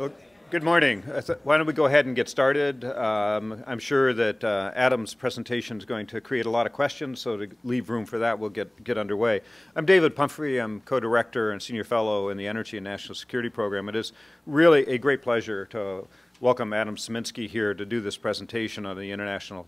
Well, good morning. Why don't we go ahead and get started? Um, I'm sure that uh, Adam's presentation is going to create a lot of questions, so to leave room for that, we'll get, get underway. I'm David Pumphrey. I'm co-director and senior fellow in the Energy and National Security Program. It is really a great pleasure to welcome Adam Sieminski here to do this presentation on the International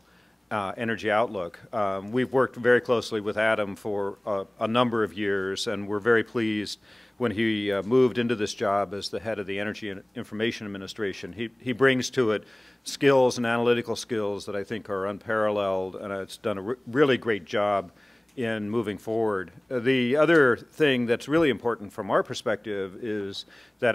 uh, Energy Outlook. Um, we've worked very closely with Adam for a, a number of years, and we're very pleased when he uh, moved into this job as the head of the Energy Information Administration. He, he brings to it skills and analytical skills that I think are unparalleled, and it's done a re really great job in moving forward. Uh, the other thing that's really important from our perspective is that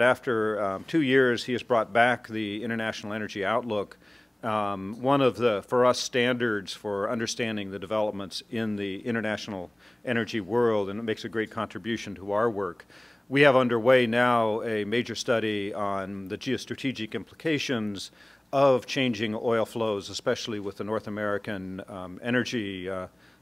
after um, two years, he has brought back the International Energy Outlook um, one of the, for us, standards for understanding the developments in the international energy world, and it makes a great contribution to our work. We have underway now a major study on the geostrategic implications of changing oil flows, especially with the North American um, energy uh,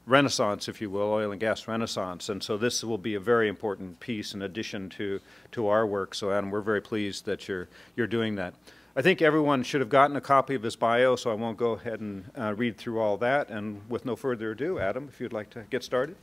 renaissance, if you will, oil and gas renaissance. And so this will be a very important piece in addition to, to our work. So Adam, we're very pleased that you're, you're doing that. I think everyone should have gotten a copy of his bio, so I won't go ahead and uh, read through all that. And with no further ado, Adam, if you'd like to get started.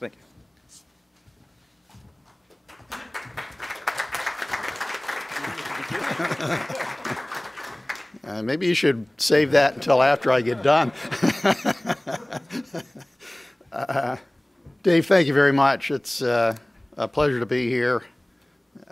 Thank you. uh, maybe you should save that until after I get done. uh, Dave, thank you very much. It's uh, a pleasure to be here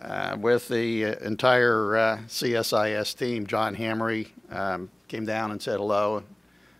uh, with the uh, entire uh, CSIS team. John Hamre um, came down and said hello.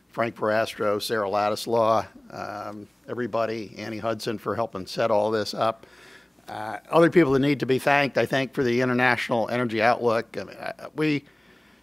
Frank Verrastro, Sarah Ladislaw, um, everybody, Annie Hudson for helping set all this up. Uh, other people that need to be thanked, I think, for the International Energy Outlook. I mean, we,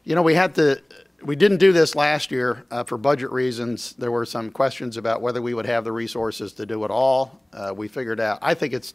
you know, we had to, we didn't do this last year uh, for budget reasons. There were some questions about whether we would have the resources to do it all. Uh, we figured out, I think it's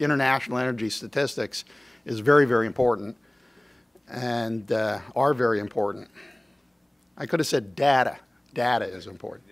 international energy statistics is very, very important and uh, are very important. I could have said data. Data is important.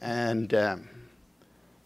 And um,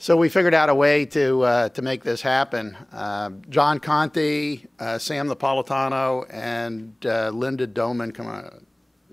so we figured out a way to, uh, to make this happen. Uh, John Conti, uh, Sam Napolitano, and uh, Linda Doman, come on,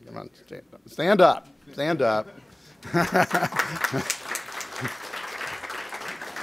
come on, stand up, stand up.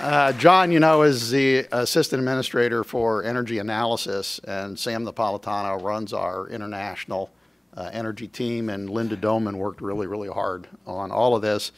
Uh, John, you know, is the assistant administrator for energy analysis, and Sam Napolitano runs our international uh, energy team, and Linda Doman worked really, really hard on all of this.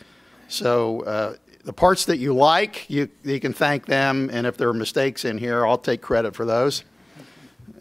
So the parts that you like, you, you can thank them, and if there are mistakes in here, I'll take credit for those.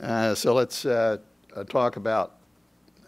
Uh, so let's uh, uh, talk about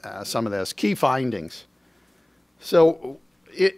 uh, some of this. Key findings. So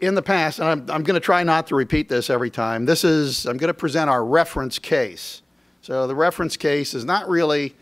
in the past, and I'm, I'm going to try not to repeat this every time, this is, I'm going to present our reference case. So the reference case is not really,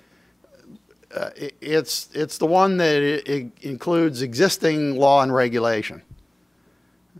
uh, it, it's, it's the one that it, it includes existing law and regulation.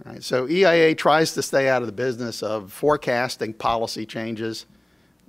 Right, so EIA tries to stay out of the business of forecasting policy changes.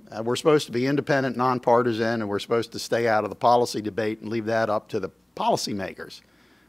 Uh, we're supposed to be independent, nonpartisan, and we're supposed to stay out of the policy debate and leave that up to the policymakers.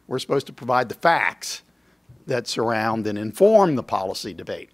We're supposed to provide the facts that surround and inform the policy debate.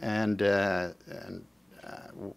And, uh, and uh,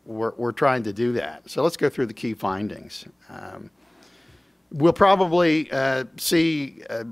we're, we're trying to do that. So let's go through the key findings. Um, we'll probably uh, see uh,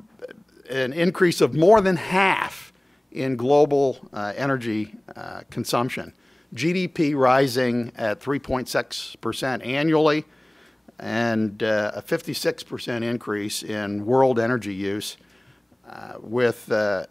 an increase of more than half in global uh, energy uh, consumption. GDP rising at 3.6% annually and uh, a 56% increase in world energy use, uh, with uh,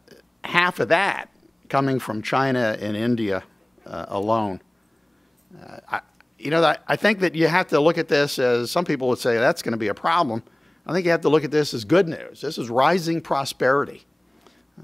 half of that coming from China and India uh, alone. I, you know, I think that you have to look at this as some people would say that's going to be a problem. I think you have to look at this as good news. This is rising prosperity.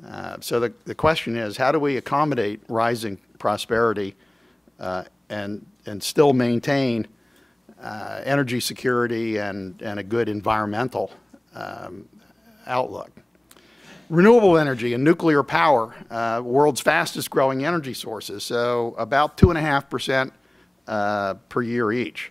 Uh, so the, the question is, how do we accommodate rising prosperity uh, and, and still maintain uh, energy security and, and a good environmental um, outlook? Renewable energy and nuclear power, uh, world's fastest growing energy sources, so about 2.5% uh, per year each.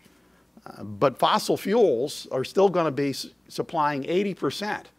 but fossil fuels are still going to be supplying 80 percent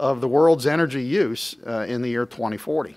of the world's energy use uh, in the year 2040.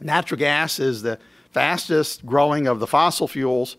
Natural gas is the fastest growing of the fossil fuels,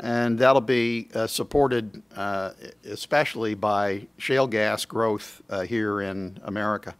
and that'll be uh, supported uh, especially by shale gas growth uh, here in America.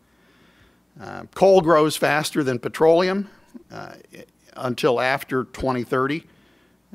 Uh, coal grows faster than petroleum uh, until after 2030,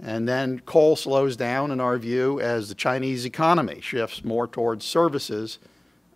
and then coal slows down, in our view, as the Chinese economy shifts more towards services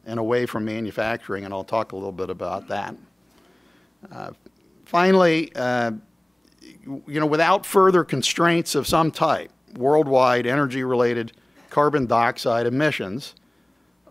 and away from manufacturing, and I'll talk a little bit about that. Uh, finally, uh, you know, without further constraints of some type, worldwide energy-related carbon dioxide emissions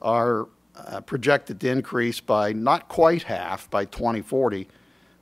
are uh, projected to increase by not quite half by 2040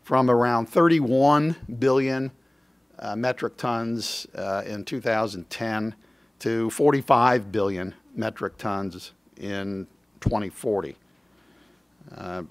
from around 31 billion uh, metric tons uh, in 2010 to 45 billion metric tons in 2040. Uh,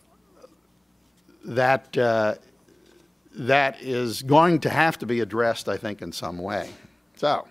that, uh, that is going to have to be addressed, I think, in some way. So,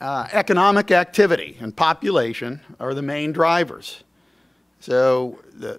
uh, economic activity and population are the main drivers. So the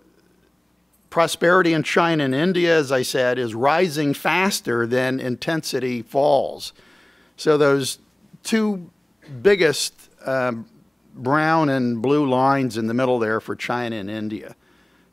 prosperity in China and India, as I said, is rising faster than intensity falls. So those two biggest um, brown and blue lines in the middle there for China and India.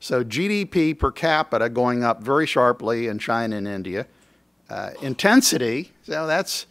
So GDP per capita going up very sharply in China and India. Uh, intensity, so that's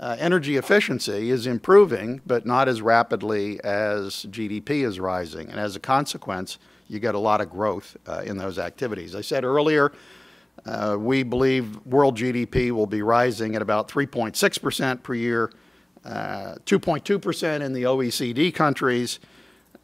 uh, energy efficiency is improving, but not as rapidly as GDP is rising. And as a consequence, you get a lot of growth uh, in those activities. I said earlier, uh, we believe world GDP will be rising at about 3.6 percent per year, 2.2 uh, percent in the OECD countries,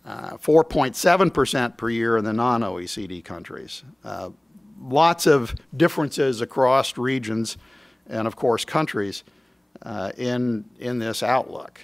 4.7 uh, percent per year in the non-OECD countries. Uh, lots of differences across regions and, of course, countries uh, in, in this outlook.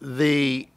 The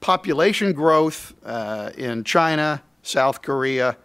population growth uh, in China, South Korea,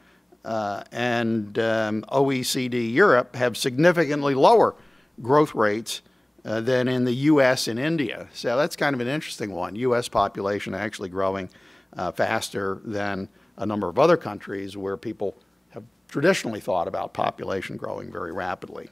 uh, and um, OECD Europe have significantly lower growth rates uh, than in the U.S. and India. So that's kind of an interesting one. U.S. population actually growing uh, faster than a number of other countries where people have traditionally thought about population growing very rapidly.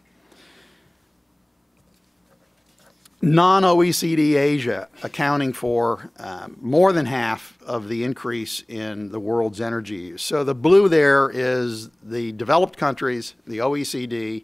non-OECD Asia accounting for um, more than half of the increase in the world's energy use. So the blue there is the developed countries, the OECD.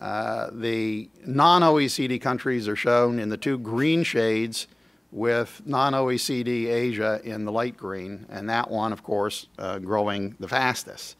Uh, the non-OECD countries are shown in the two green shades with non-OECD Asia in the light green, and that one, of course, uh, growing the fastest.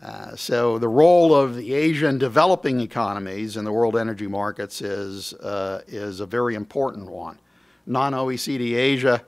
Uh, so the role of the Asian developing economies in the world energy markets is, uh, is a very important one. Non-OECD Asia,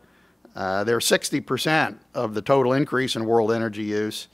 uh, they're 60% of the total increase in world energy use.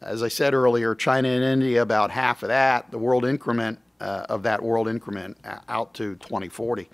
As I said earlier, China and India about half of that, the world increment uh, of that world increment out to 2040.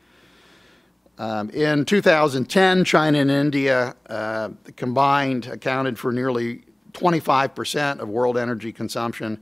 Um, in 2010, China and India uh, combined accounted for nearly 25% of world energy consumption,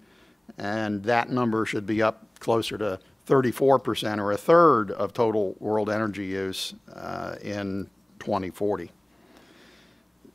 and that number should be up closer to 34% or a third of total world energy use uh, in 2040.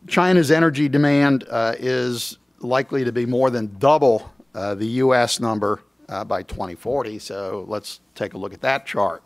China's energy demand uh, is likely to be more than double uh, the U.S. number uh, by 2040, so let's take a look at that chart.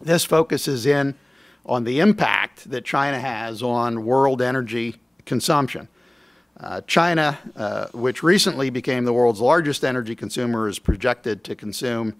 This focuses in on the impact that China has on world energy consumption. Uh, China, uh, which recently became the world's largest energy consumer, is projected to consume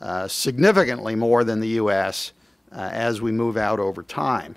uh, significantly more than the U.S. Uh, as we move out over time.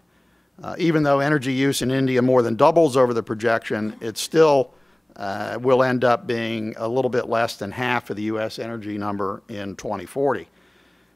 Even though energy use in India more than doubles over the projection, it still uh, will end up being a little bit less than half of the U.S. energy number in 2040.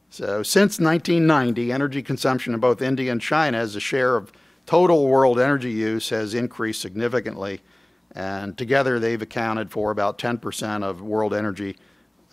So since 1990, energy consumption in both India and China as a share of total world energy use has increased significantly and together they've accounted for about 10% of world energy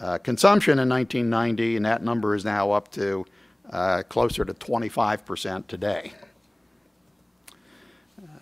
uh, consumption in 1990, and that number is now up to uh, closer to 25% today.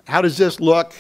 How does this look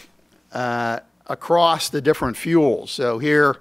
uh, across the different fuels? So here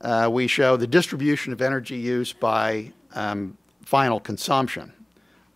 uh, we show the distribution of energy use by um, final consumption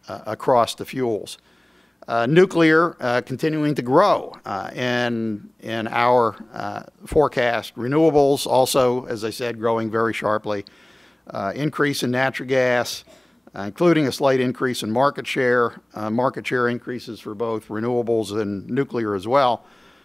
uh, across the fuels. Uh, nuclear uh, continuing to grow uh, in, in our uh, forecast. Renewables also, as I said, growing very sharply. Increase in natural gas, including a slight increase in market share, market share increases for both renewables and nuclear as well.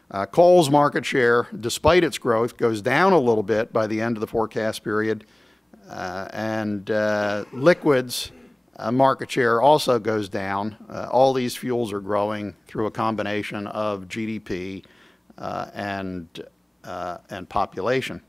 Uh, coal's market share, despite its growth, goes down a little bit by the end of the forecast period, uh, and uh, liquids uh, market share also goes down. Uh, all these fuels are growing through a combination of GDP uh, and, and population.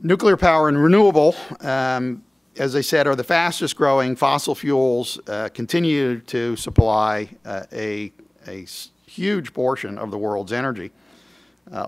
Nuclear power and renewable, um, as I said, are the fastest growing. Fossil fuels continue to supply a, a huge portion of the world's energy.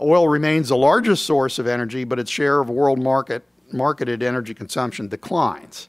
oil remains the largest source of energy, but its share of world market, marketed energy consumption declines.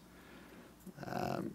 Um,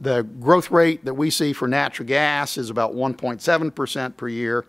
the growth rate that we see for natural gas is about 1.7% per year,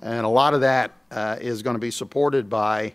and a lot of that uh, is going to be supported by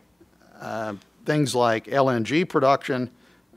uh, things like LNG production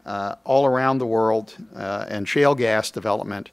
uh, all around the world uh, and shale gas development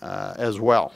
uh, as well.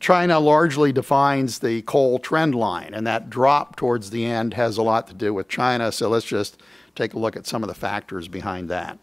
China largely defines the coal trend line, and that drop towards the end has a lot to do with China, so let's just take a look at some of the factors behind that.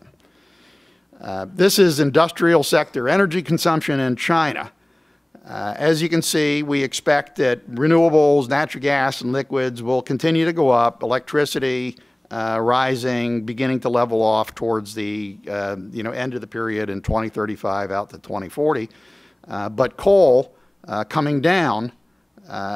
Uh, this is industrial sector energy consumption in China. Uh, as you can see, we expect that renewables, natural gas, and liquids will continue to go up, electricity uh, rising, beginning to level off towards the uh, you know, end of the period in 2035 out to 2040. Uh, but coal coming down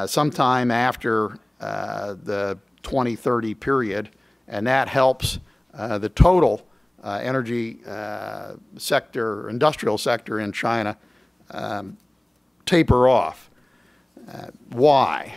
sometime after the 2030 period, and that helps the total uh, energy uh, sector, industrial sector in China um, taper off. Uh, why?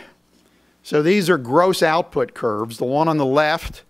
So these are gross output curves. The one on the left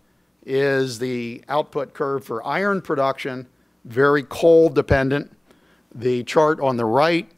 is the output curve for iron production, very coal dependent. The chart on the right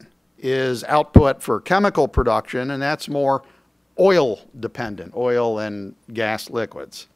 is output for chemical production, and that's more oil dependent, oil and gas liquids.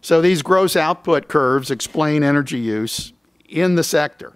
So these gross output curves explain energy use in the sector.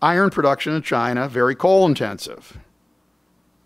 Iron production in China, very coal intensive.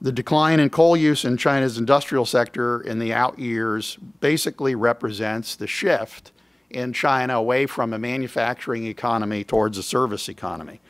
The decline in coal use in China's industrial sector in the out years basically represents the shift in China away from a manufacturing economy towards a service economy.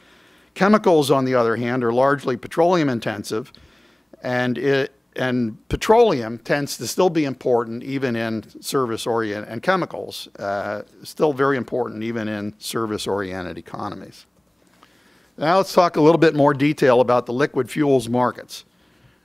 Chemicals, on the other hand, are largely petroleum intensive, and it, and petroleum tends to still be important even in service oriented and chemicals uh, still very important even in service oriented economies. Now let's talk a little bit more detail about the liquid fuels markets.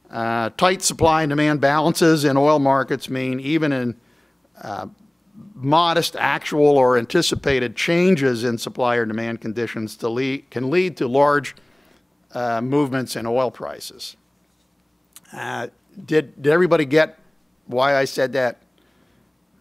Uh, tight supply and demand balances in oil markets mean even in uh, modest actual or anticipated changes in supply or demand conditions lead, can lead to large uh, movements in oil prices uh, did, did everybody get why I said that?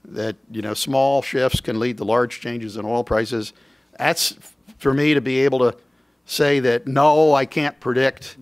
That, you know, small shifts can lead to large changes in oil prices. That's for me to be able to say that, no, I can't predict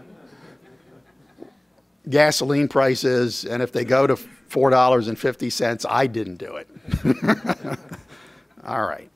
gasoline prices, and if they go to $4.50, I didn't do it. All right.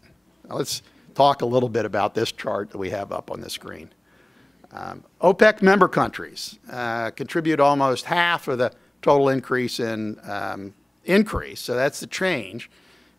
Now let's talk a little bit about this chart that we have up on the screen. Um, OPEC member countries uh, contribute almost half of the total increase in um, increase, so that's the change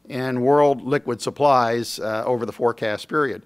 in world liquid supplies uh, over the forecast period.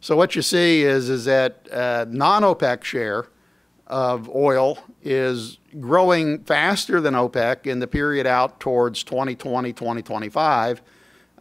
So what you see is, is that uh, non-OPEC share of oil is growing faster than OPEC in the period out towards 2020, 2025.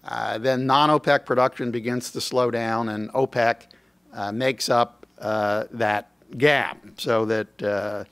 Uh, then non-OPEC production begins to slow down and OPEC uh, makes up uh, that gap so that uh,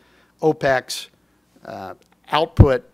OPEC's uh, output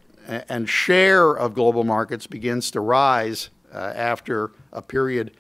and share of global markets begins to rise after a period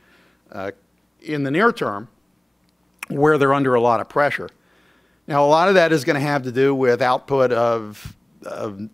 in the near term where they're under a lot of pressure. Now, a lot of that is going to have to do with output of, of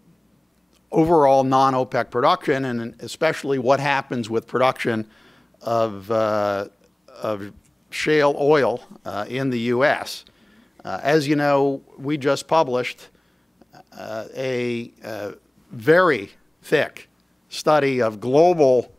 overall non OPEC production, and especially what happens with production of, uh, of shale oil uh, in the U.S. Uh, as you know, we just published uh, a uh, very thick study of global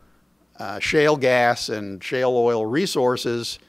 uh, shale gas and shale oil resources.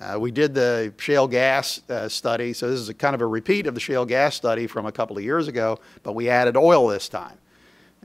Uh, we did the shale gas study, so this is a kind of a repeat of the shale gas study from a couple of years ago, but we added oil this time.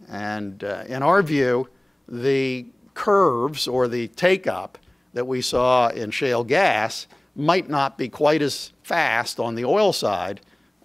And in our view, the curves or the take up that we saw in shale gas might not be quite as fast on the oil side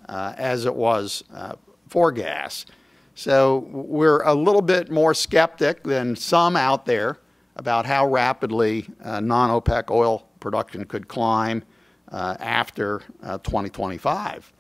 uh, as it was uh, for gas. So we're a little bit more skeptic than some out there about how rapidly uh, non-OPEC oil production could climb uh, after uh, 2025.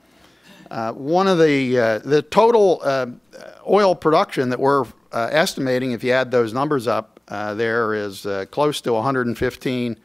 Uh, one of the uh, the total uh, oil production that we're estimating, if you add those numbers up, there is close to 115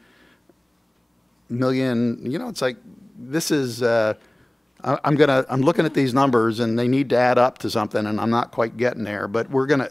million. You know, it's like this is. I'm gonna. I'm looking at these numbers, and they need to add up to something, and I'm not quite getting there. But we're gonna.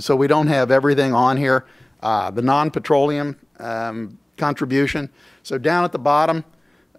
So we don't have everything on here. the non-petroleum um, contribution. So down at the bottom,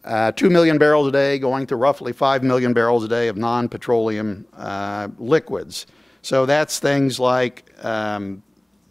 uh, 2 million barrels a day going to roughly 5 million barrels a day of non-petroleum uh, liquids. So that's things like um,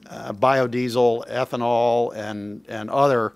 uh, biodiesel, ethanol, and, and other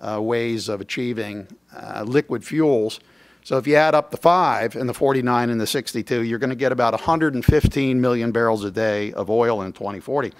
uh, ways of achieving uh, liquid fuels. So if you add up the 5 and the 49 and the 62, you're going to get about 115 million barrels a day of oil in 2040.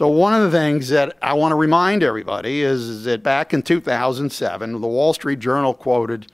So one of the things that I want to remind everybody is, is that back in 2007, the Wall Street Journal quoted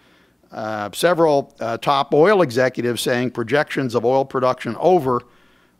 uh, several uh, top oil executives saying projections of oil production over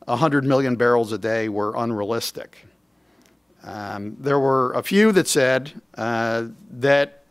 100 million barrels a day were unrealistic. Um, there were a few that said uh, that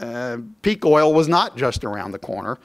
uh, peak oil was not just around the corner,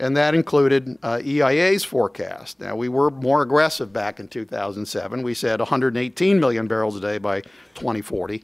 and that included uh, EIA's forecast. Now, we were more aggressive back in 2007. We said 118 million barrels a day by 2040.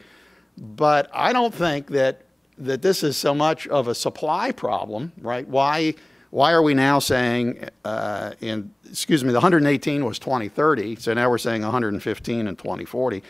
But I don't think that, that this is so much of a supply problem, right? Why, why are we now saying, uh, in, excuse me, the 118 was 2030, so now we're saying 115 in 2040.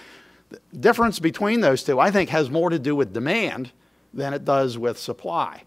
The difference between those two, I think, has more to do with demand than it does with supply.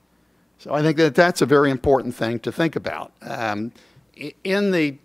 So I think that that's a very important thing to think about. Um, in the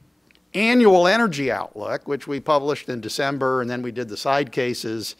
annual energy outlook, which we published in December, and then we did the side cases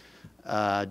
uh,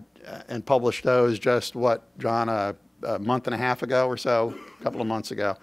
and published those just what, John, a, a, month and a half ago or so, a couple of months ago.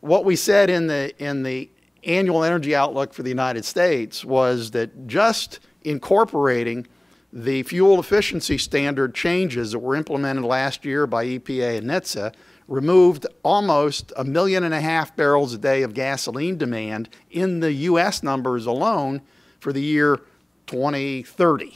What we said in the in the annual energy outlook for the United States was that just incorporating the fuel efficiency standard changes that were implemented last year by EPA and NHTSA removed almost a million and a half barrels a day of gasoline demand in the U.S. numbers alone for the year 2030.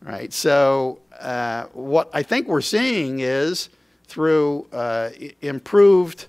Right. So uh, what I think we're seeing is through uh, improved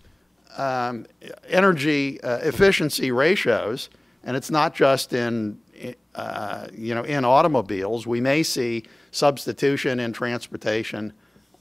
um, energy uh, efficiency ratios, and it's not just in uh, you know in automobiles. We may see substitution in transportation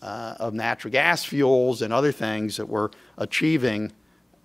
uh, of natural gas fuels and other things that we're achieving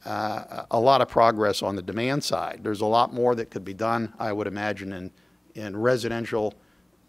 uh, a lot of progress on the demand side. There's a lot more that could be done, I would imagine, in, in residential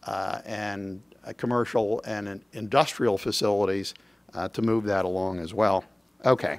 uh, and uh, commercial and industrial facilities uh, to move that along as well. Okay.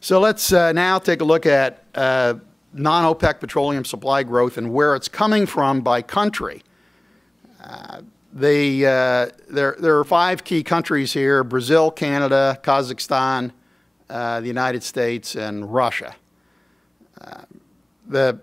So let's uh, now take a look at non-OPEC petroleum supply growth and where it's coming from by country. The, uh, there, there are five key countries here Brazil, Canada, Kazakhstan, uh, the United States, and Russia. Uh, the,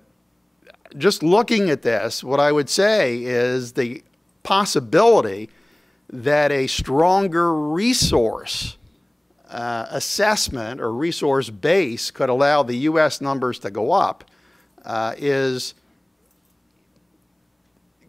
just looking at this, what I would say is the possibility that a stronger resource uh, assessment or resource base could allow the U.S. numbers to go up uh, is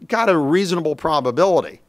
got a reasonable probability.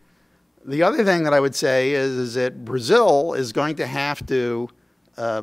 The other thing that I would say is, is that Brazil is going to have to, uh,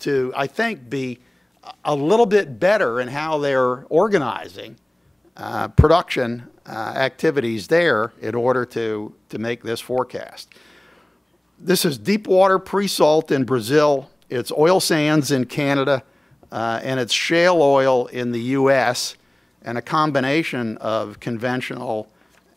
to I think, be a little bit better in how they're organizing uh, production uh, activities there in order to, to make this forecast. This is deep water pre-salt in Brazil. It's oil sands in Canada, uh, and it's shale oil in the U.S and a combination of conventional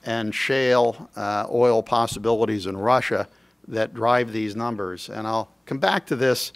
and shale uh, oil possibilities in Russia that drive these numbers. And I'll come back to this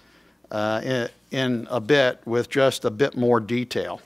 uh, in, in, a bit with just a bit more detail.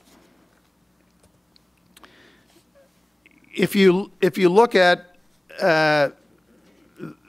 If you, if you look at uh,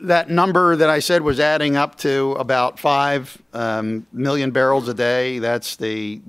that number that I said was adding up to about 5 um, million barrels a day, that's the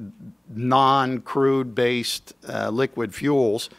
non-crude based uh, liquid fuels.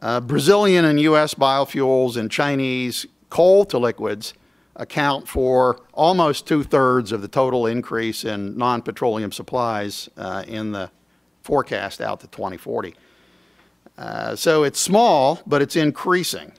Uh, Brazilian and U.S. biofuels and Chinese coal to liquids account for almost two-thirds of the total increase in non-petroleum supplies uh, in the forecast out to 2040. Uh, so it's small, but it's increasing.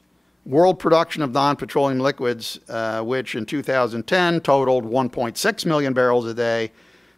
World production of non-petroleum liquids, uh, which in 2010 totaled 1.6 million barrels a day,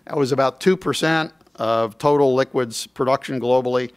that was about 2% of total liquids production globally,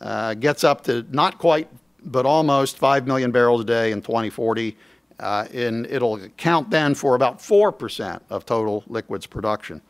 uh, gets up to not quite, but almost 5 million barrels a day in 2040. Uh, and it'll account then for about 4% of total liquids production.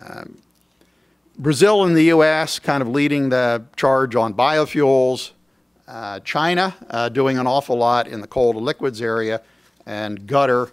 Um, Brazil and the U.S. kind of leading the charge on biofuels. Uh, China uh, doing an awful lot in the coal to liquids area and Qatar.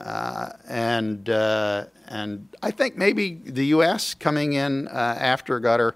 Uh, and, uh, and I think maybe the U.S. coming in uh, after Qatar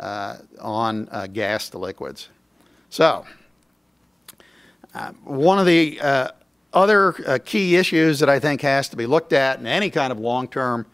uh, on gas to liquids. So, one of the other uh, key issues that I think has to be looked at in any kind of long-term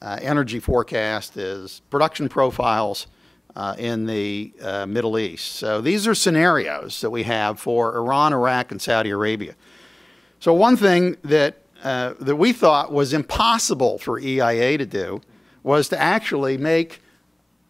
uh, energy forecast is production profiles uh, in the uh, Middle East. So these are scenarios that we have for Iran, Iraq, and Saudi Arabia. So one thing that, uh, that we thought was impossible for EIA to do was to actually make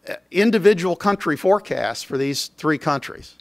uh, individual country forecasts for these three countries.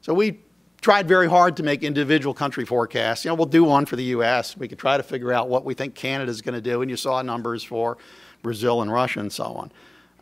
So we tried very hard to make individual country forecasts. You know, we'll do one for the U.S. We could try to figure out what we think Canada is going to do, and you saw numbers for Brazil and Russia and so on.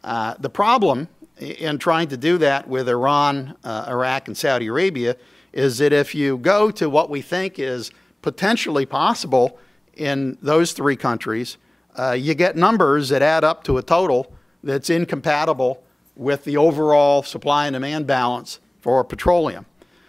Uh, the problem in trying to do that with Iran, uh, Iraq, and Saudi Arabia is that if you go to what we think is potentially possible in those three countries, uh, you get numbers that add up to a total that's incompatible with the overall supply and demand balance for petroleum.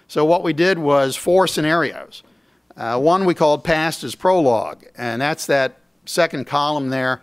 So what we did was four scenarios. Uh, one we called past as prologue, and that's that second column there.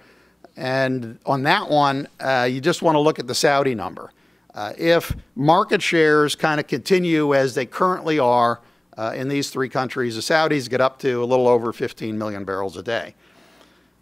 And on that one, uh, you just want to look at the Saudi number. Uh, if market shares kind of continue as they currently are uh, in these three countries, the Saudis get up to a little over 15 million barrels a day.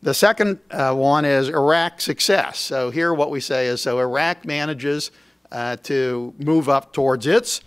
The second uh, one is Iraq success. So here what we say is so Iraq manages uh, to move up towards its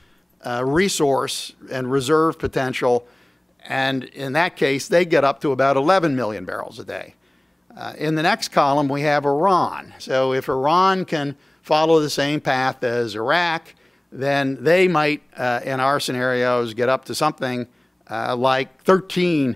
uh, resource and reserve potential. And in that case, they get up to about 11 million barrels a day. Uh, in the next column, we have Iran. So if Iran can follow the same path as Iraq, then they might, uh, in our scenarios, get up to something uh, like 13,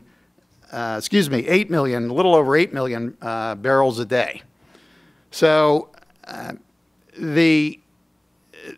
uh, excuse me, 8 million, a little over 8 million uh, barrels a day. So the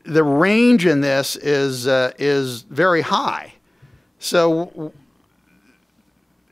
the range in this is, uh, is very high. So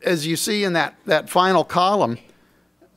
as you see in that, that final column,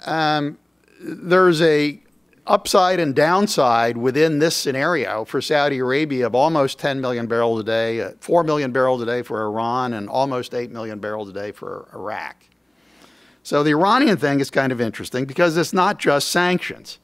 um, there's a upside and downside within this scenario for Saudi Arabia of almost 10 million barrels a day, uh, 4 million barrels a day for Iran, and almost 8 million barrels a day for Iraq. So the Iranian thing is kind of interesting because it's not just sanctions.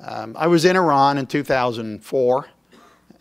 Um, I was in Iran in 2004,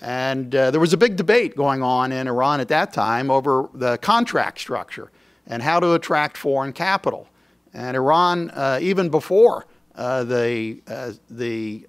and uh, there was a big debate going on in Iran at that time over the contract structure and how to attract foreign capital. And Iran, uh, even before uh, the, uh, the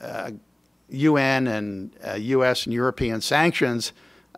UN uh, and US uh, and European sanctions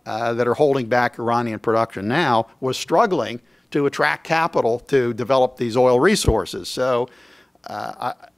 that are holding back Iranian production now, was struggling to attract capital to develop these oil resources. So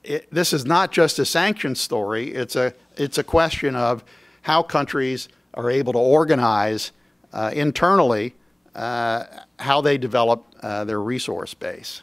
it, this is not just a sanctions story, it's a, it's a question of how countries are able to organize uh, internally uh, how they develop uh, their resource base.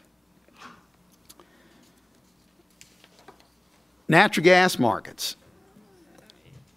Natural gas markets.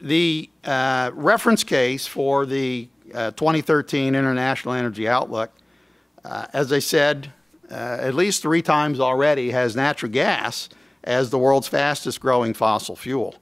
The uh, reference case for the uh, 2013 International Energy Outlook, uh, as I said, at least three times already, has natural gas as the world's fastest growing fossil fuel.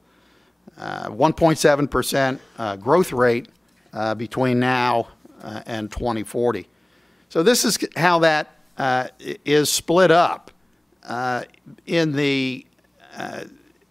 1.7% uh, uh, growth rate uh, between now and 2040. So this is how that is split up in the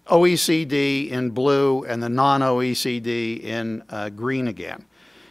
OECD in blue and the non-OECD in uh, green again.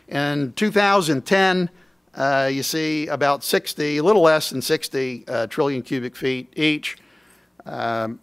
In 2010, uh, you see about 60, a little less than 60 uh, trillion cubic feet each. Um,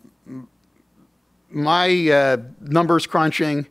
my uh, numbers crunching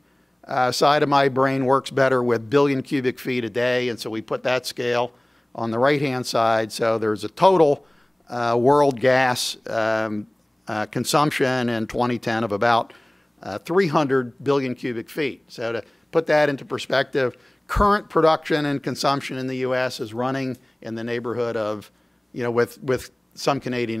uh, side of my brain works better with billion cubic feet a day, and so we put that scale on the right-hand side. So there's a total uh, world gas um, uh, consumption in 2010 of about uh, 300 billion cubic feet. So to put that into perspective, current production and consumption in the U.S. is running in the neighborhood of, you know, with, with some Canadian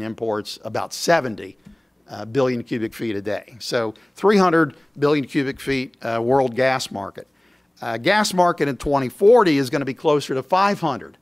imports, about 70 uh, billion cubic feet a day. So 300 billion cubic feet uh, world gas market. Uh, gas market in 2040 is going to be closer to 500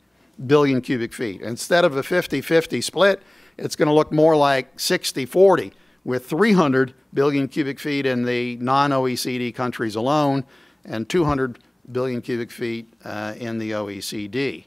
billion cubic feet. Instead of a 50-50 split, it's going to look more like 60-40 with 300 billion cubic feet in the non-OECD countries alone and 200 billion cubic feet uh, in the OECD.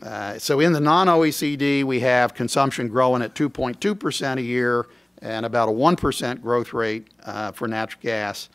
Uh, so in the non-OECD, we have consumption growing at 2.2% a year and about a 1% growth rate uh, for natural gas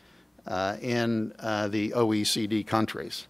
uh, in uh, the OECD countries.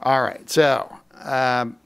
All right, so um,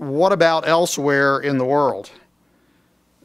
what about elsewhere in the world?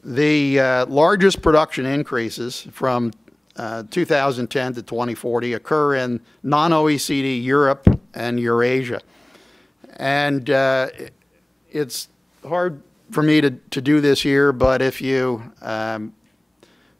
The uh, largest production increases from uh, 2010 to 2040 occur in non-OECD Europe and Eurasia. And uh, it's hard for me to, to do this here, but if you um,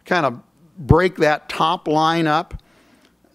kind of break that top line up,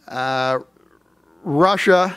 uh, Russia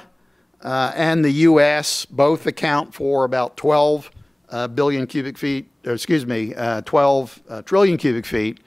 and the U.S. both account for about 12 uh, billion cubic feet, or excuse me, uh, 12 uh, trillion cubic feet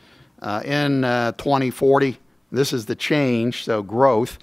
uh, in 2040. This is the change, so growth.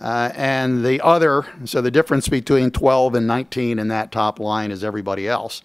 and the other, so the difference between 12 and 19 in that top line is everybody else.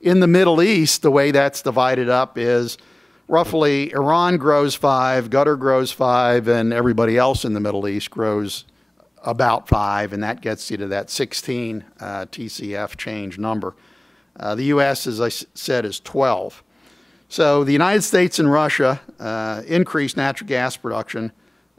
In the Middle East, the way that's divided up is roughly Iran grows five, Qatar grows five, and everybody else in the Middle East grows about five, and that gets you to that 16 uh, TCF change number. Uh, the U.S., as I said, is 12. So the United States and Russia uh, increased natural gas production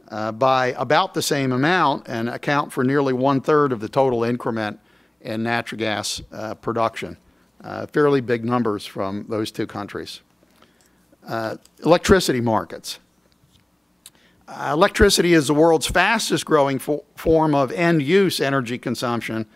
uh, by about the same amount and account for nearly one third of the total increment in natural gas uh, production. Uh, fairly big numbers from those two countries. Electricity markets. Uh, electricity is the world's fastest growing fo form of end use energy consumption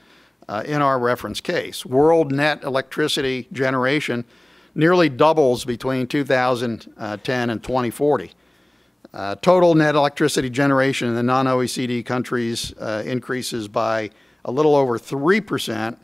uh, in our reference case. World net electricity generation nearly doubles between 2010 and 2040. Uh, total net electricity generation in the non-OECD countries uh, increases by a little over 3%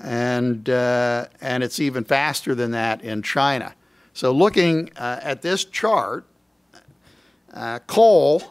and, uh, and it's even faster than that in China. So looking uh, at this chart, uh, coal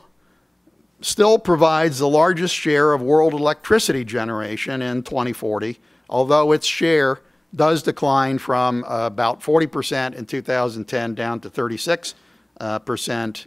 still provides the largest share of world electricity generation in 2040, although its share does decline from uh, about 40% in 2010 down to 36% uh,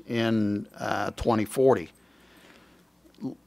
in uh, 2040.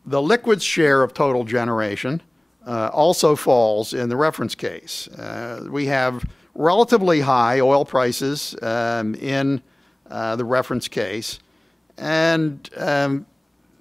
The liquids share of total generation uh, also falls in the reference case. Uh, we have relatively high oil prices um, in the reference case, and um,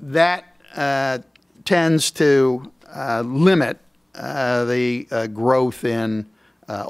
that uh, tends to uh, limit uh, the growth in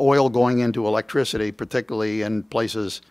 oil going into electricity, particularly in places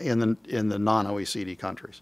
in the, in the non-OECD countries.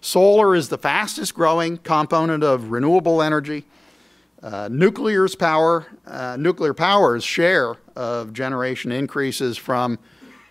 Solar is the fastest growing component of renewable energy. Uh, nuclear's power, uh, nuclear power's share of generation increases from,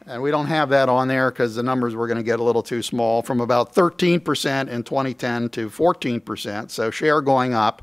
and we don't have that on there because the numbers were going to get a little too small, from about 13% in 2010 to 14%. So share going up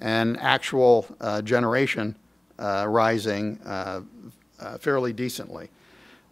and actual uh, generation uh, rising uh, uh, fairly decently.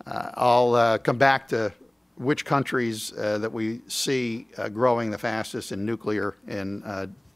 I'll come back to which countries that we see growing the fastest in nuclear in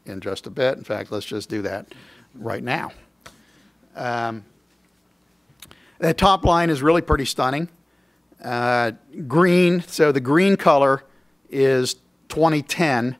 in just a bit. In fact, let's just do that right now. Um, that top line is really pretty stunning. Uh, green, so the green color is 2010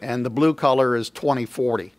and the blue color is 2040.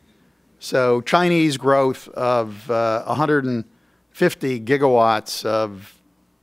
So Chinese growth of uh, 150 gigawatts of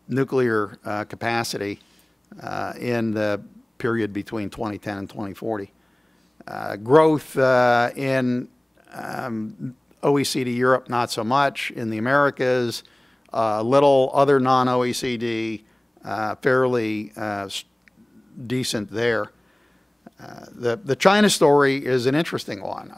nuclear uh, capacity uh, in the period between 2010 and 2040. Uh, growth uh, in um, OECD Europe, not so much. In the Americas, little other non-OECD, uh, fairly uh, decent there. Uh, the, the China story is an interesting one.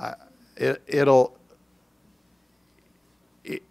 it, it'll, it,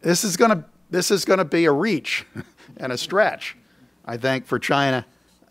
this is going to this is to be a reach and a stretch, I think, for China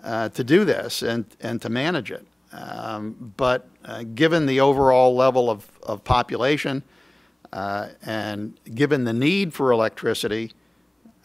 uh, to do this and, and to manage it. Um, but uh, given the overall level of, of population uh, and given the need for electricity,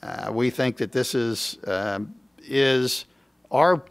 uh, we think that this is, um, is our,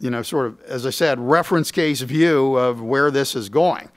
you know, sort of, as I said, reference case view of where this is going.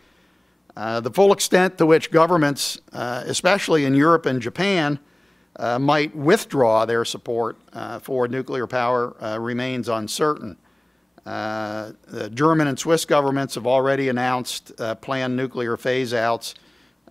Uh, the full extent to which governments, uh, especially in Europe and Japan, uh, might withdraw their support uh, for nuclear power uh, remains uncertain. The German and Swiss governments have already announced planned nuclear phase outs.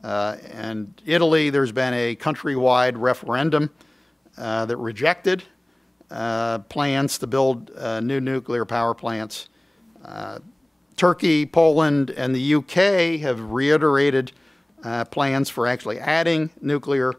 And Italy, there's been a countrywide referendum that rejected plans to build new nuclear power plants. Turkey, Poland, and the UK have reiterated uh, plans for actually adding nuclear.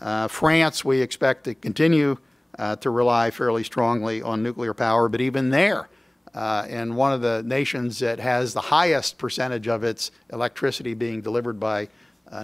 Uh, France, we expect to continue uh, to rely fairly strongly on nuclear power, but even there, uh, in one of the nations that has the highest percentage of its electricity being delivered by uh,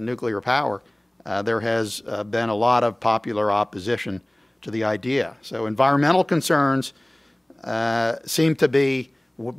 nuclear power, uh, there has been a lot of popular opposition to the idea. So environmental concerns seem to be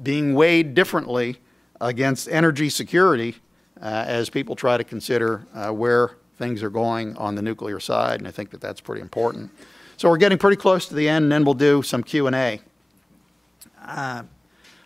being weighed differently against energy security uh, as people try to consider uh, where things are going on the nuclear side, and I think that that's pretty important. So we're getting pretty close to the end, and then we'll do some Q&A. Uh,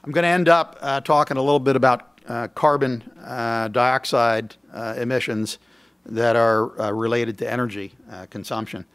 I'm going to end up uh, talking a little bit about uh, carbon uh, dioxide emissions that are related to energy consumption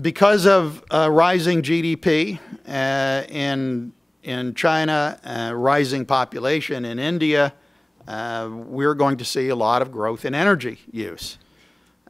because of uh, rising GDP uh, in, in China, uh, rising population in India, uh, we're going to see a lot of growth in energy use.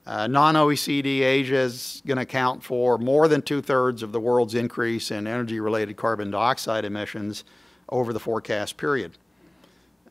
Uh, non-OECD Asia is going to account for more than two-thirds of the world's increase in energy-related carbon dioxide emissions over the forecast period.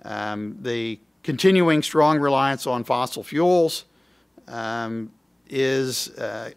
Um, the continuing strong reliance on fossil fuels um, is uh,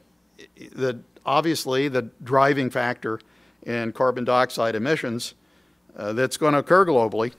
the, obviously the driving factor in carbon dioxide emissions uh, that's going to occur globally,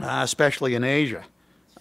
uh, especially in Asia.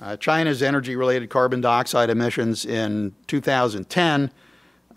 Uh, China's energy-related carbon dioxide emissions in 2010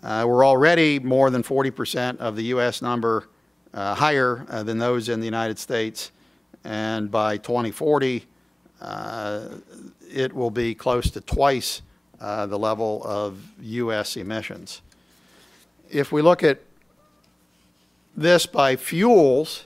uh, were already more than 40% of the U.S. number uh, higher uh, than those in the United States. And by 2040, it will be close to twice the level of U.S. emissions if we look at this by fuels,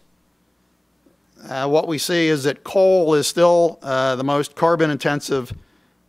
uh, what we see is that coal is still uh, the most carbon intensive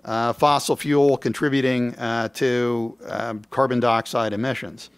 uh, fossil fuel contributing uh, to um, carbon dioxide emissions.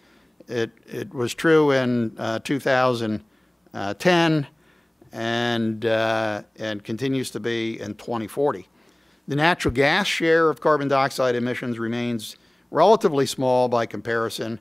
It, it was true in uh, 2010 and, uh, and continues to be in 2040. The natural gas share of carbon dioxide emissions remains relatively small by comparison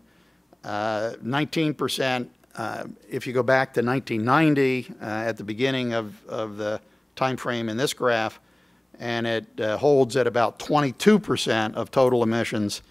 19%, uh, uh, if you go back to 1990, uh, at the beginning of, of the time frame in this graph, and it uh, holds at about 22% of total emissions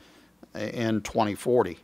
in 2040.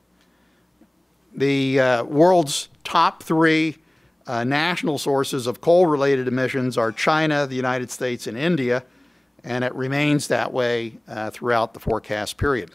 The uh, world's top three uh, national sources of coal-related emissions are China, the United States, and India, and it remains that way throughout the forecast period.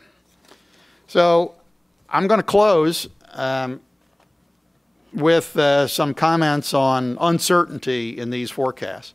So I'm going to close um, with uh, some comments on uncertainty in these forecasts.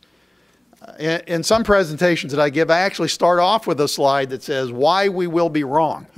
Uh, in, in, some presentations that I give, I actually start off with a slide that says why we will be wrong.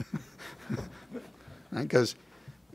Because,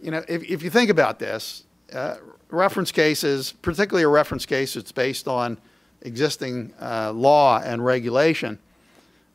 you know, if, if you think about this, uh, reference cases, particularly a reference case that's based on existing uh, law and regulation,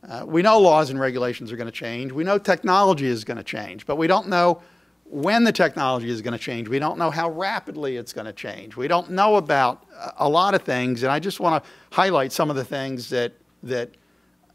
uh, we know laws and regulations are going to change. We know technology is going to change, but we don't know when the technology is going to change. We don't know how rapidly it's going to change. We don't know about a lot of things, and I just want to highlight some of the things that, that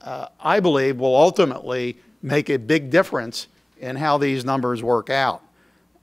uh, I believe will ultimately make a big difference in how these numbers work out.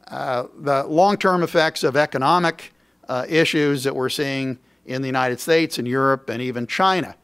The long-term effects of economic uh, issues that we're seeing in the United States and Europe and even China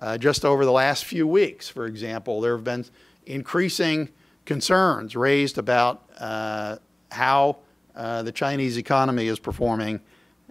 uh, just over the last few weeks, for example, there have been increasing concerns raised about uh, how uh, the Chinese economy is performing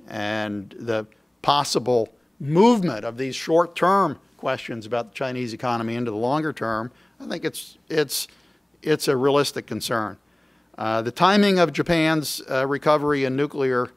and the possible movement of these short-term questions about the Chinese economy into the longer term, I think it's, it's, it's a realistic concern. Uh, the timing of Japan's uh, recovery in nuclear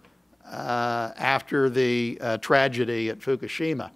uh, after the uh, tragedy at Fukushima,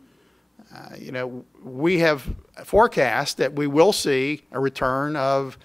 uh, you know, we have forecast that we will see a return of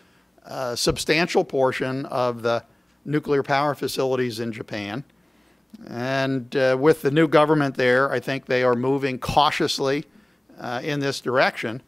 a substantial portion of the nuclear power facilities in Japan. And with the new government there, I think they are moving cautiously in this direction.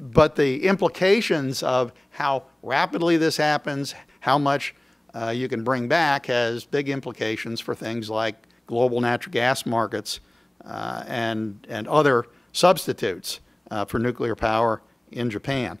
But the implications of how rapidly this happens, how much uh, you can bring back, has big implications for things like global natural gas markets uh, and, and other substitutes uh, for nuclear power in Japan.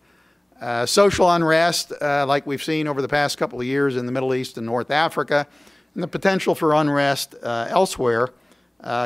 Uh, social unrest, uh, like we've seen over the past couple of years in the Middle East and North Africa, and the potential for unrest uh, elsewhere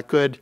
could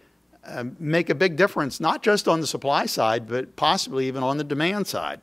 uh, make a big difference, not just on the supply side, but possibly even on the demand side.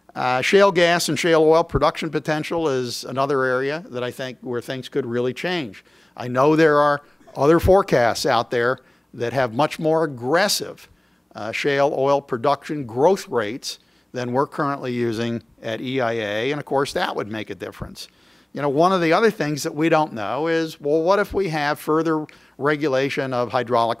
Uh, shale gas and shale oil production potential is another area that I think where things could really change. I know there are other forecasts out there that have much more aggressive uh, shale oil production growth rates than we're currently using at EIA, and of course that would make a difference. You know, one of the other things that we don't know is, well, what if we have further regulation of hydraulic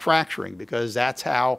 fracturing? Because that's how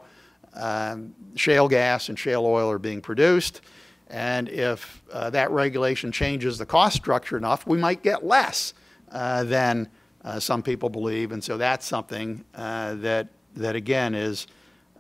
um, shale gas and shale oil are being produced. And if uh, that regulation changes the cost structure enough, we might get less uh, than uh, some people believe. And so that's something uh, that, that again, is,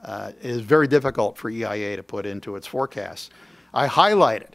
uh, is very difficult for EIA to put into its forecasts. I highlighted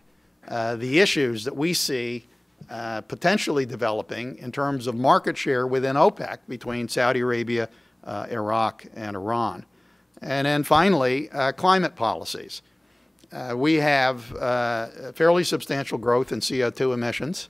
uh, the issues that we see uh, potentially developing in terms of market share within OPEC between Saudi Arabia, uh, Iraq, and Iran. And then finally, uh, climate policies. Uh, we have uh, fairly substantial growth in CO2 emissions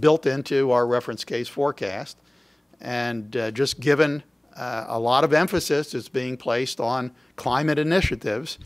built into our reference case forecast. And just given a lot of emphasis is being placed on climate initiatives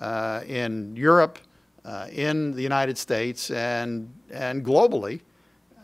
in Europe, uh, in the United States and, and globally,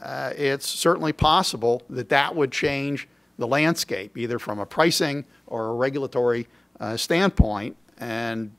uh, it's certainly possible that that would change the landscape, either from a pricing or a regulatory uh, standpoint. And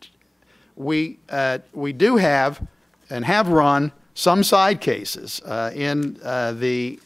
we, uh, we do have and have run some side cases uh, in uh, the,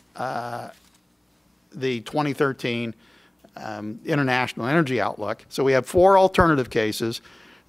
the 2013 um, International Energy Outlook. So we have four alternative cases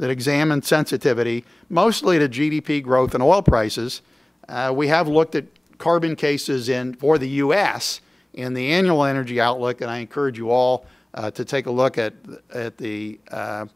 that examine sensitivity mostly to GDP growth and oil prices. Uh, we have looked at carbon cases in for the U.S. in the annual energy outlook, and I encourage you all uh, to take a look at at the uh,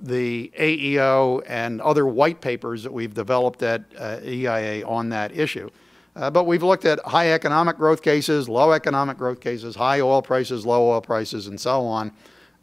the AEO and other white papers that we've developed at uh, EIA on that issue. Uh, but we've looked at high economic growth cases, low economic growth cases, high oil prices, low oil prices, and so on.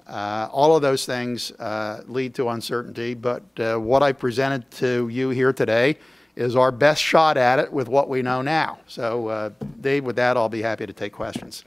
Uh, all of those things uh, lead to uncertainty, but uh, what I presented to you here today is our best shot at it with what we know now. So, uh, Dave, with that, I'll be happy to take questions.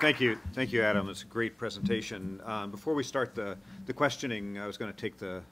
Thank you. Thank you, Adam. It's a great presentation. Um, before we start the, the questioning, I was going to take the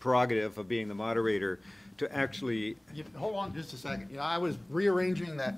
prerogative of being the moderator to actually, You- Hold on just a second. You know, I was rearranging that,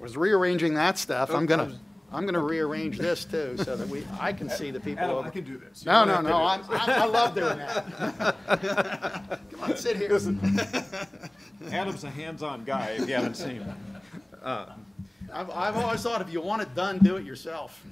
was rearranging that stuff. I'm gonna, I'm gonna rearrange this too, so that we, I can see the people Adam, over. I can do this. No, no, no, I'm- I, I love doing that. Come on, sit here. Adam's a hands-on guy, if you haven't seen him. Uh, I've, I've always thought if you want it done, do it yourself.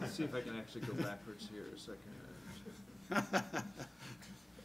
Let's see if I can actually go backwards here a second.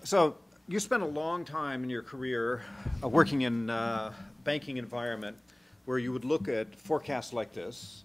So, you spent a long time in your career uh, working in uh, banking environment where you would look at forecasts like this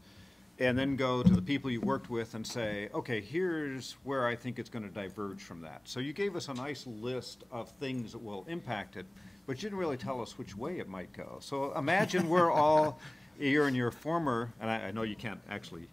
and then go to the people you worked with and say, okay, here's where I think it's going to diverge from that. So you gave us a nice list of things that will impact it, but you didn't really tell us which way it might go. So imagine we're all, you're in your former, and I, I know you can't actually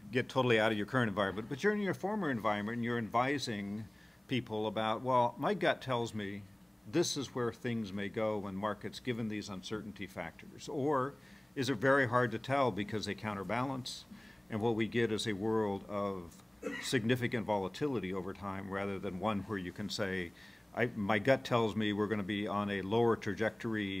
get totally out of your current environment, but you're in your former environment and you're advising people about, well, my gut tells me this is where things may go when markets, given these uncertainty factors? Or is it very hard to tell because they counterbalance? And what we get is a world of significant volatility over time rather than one where you can say, I, my gut tells me we're going to be on a lower trajectory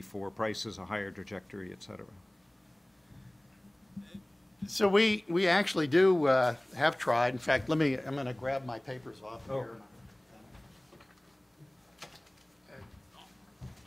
for prices, a higher trajectory, et cetera. So we, we actually do uh, have tried, in fact, let me, I'm going to grab my papers off here.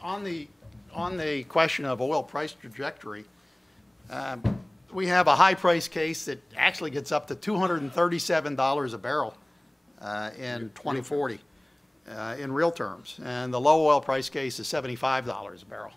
On the, on the question of oil price trajectory, um, we have a high price case that actually gets up to $237 a barrel uh, in 2040 uh, in real terms. And the low oil price case is $75 a barrel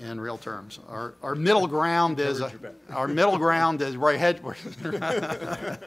in real terms. Our, our middle ground is, a- our middle ground is right head.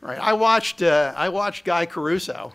Right, I watched, uh, I watched Guy Caruso,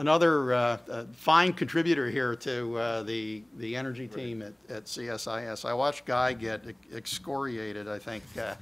another, uh, uh, fine contributor here to, uh, the, the energy team at, at CSIS. I watched Guy get excoriated, I think, uh,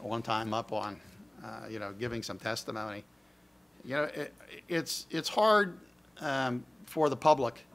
one time up on, uh, you know, giving some testimony. You know, it, it's, it's hard, um, for the public,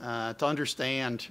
uh, to understand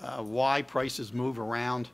uh, why prices move around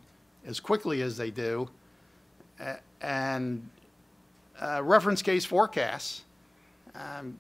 as quickly as they do. And uh, reference case forecasts, um,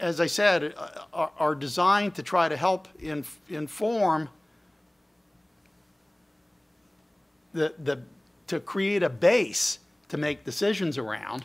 as I said, uh, are, are designed to try to help in, inform the, the, to create a base to make decisions around,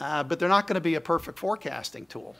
uh, but they're not going to be a perfect forecasting tool.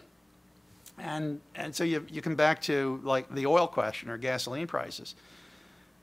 And, and so you, you come back to like the oil question or gasoline prices.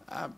Uh,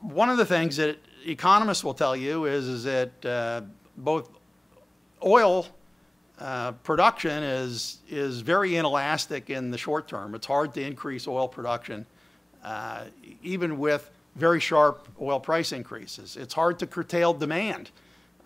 One of the things that economists will tell you is, is that uh, both oil uh, production is, is very inelastic in the short term. It's hard to increase oil production, uh, even with very sharp oil price increases. It's hard to curtail demand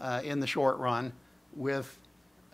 uh, in the short run with,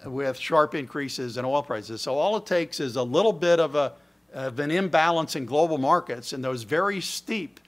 with sharp increases in oil prices. So all it takes is a little bit of, a, of an imbalance in global markets and those very steep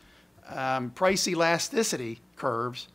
um, price elasticity curves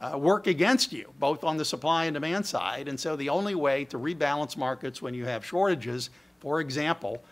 uh, work against you, both on the supply and demand side. And so the only way to rebalance markets when you have shortages, for example,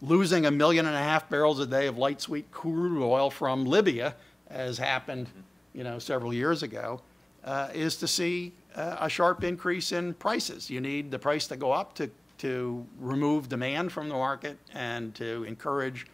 losing a million and a half barrels a day of light sweet crude oil from Libya, as happened, you know, several years ago, uh, is to see uh, a sharp increase in prices. You need the price to go up to, to remove demand from the market and to encourage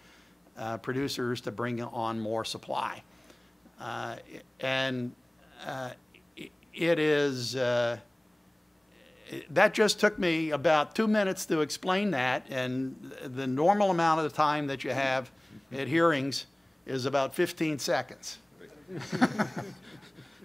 uh, producers to bring on more supply. Uh, And uh, it is, uh, that just took me about two minutes to explain that, and the normal amount of time that you have at hearings is about 15 seconds.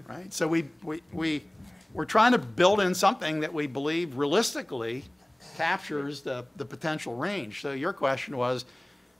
Right? So we, we, we, we're trying to build in something that we believe realistically captures the, the potential range. So your question was,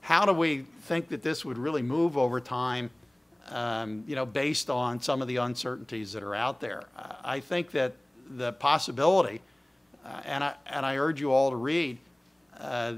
how do we think that this would really move over time, um, you know, based on some of the uncertainties that are out there? I think that the possibility, uh, and I, and I urge you all to read uh,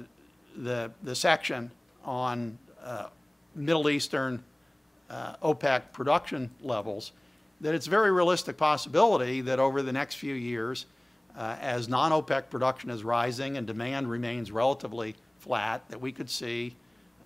the, the section on uh, Middle Eastern uh, OPEC production levels, that it's a very realistic possibility that over the next few years, uh, as non-OPEC production is rising and demand remains relatively flat, that we could see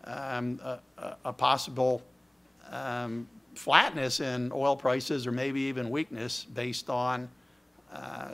um, a- a possible um, flatness in oil prices or maybe even weakness based on uh,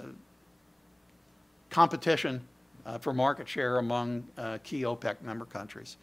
competition uh, for market share among uh, key OPEC member countries.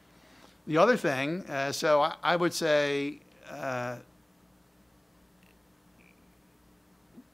The other thing, uh, so I, I would say, uh,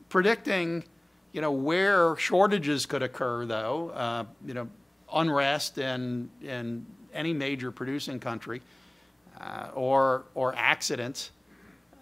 predicting, you know, where shortages could occur, though, uh, you know, unrest in, in any major producing country, uh, or, or accidents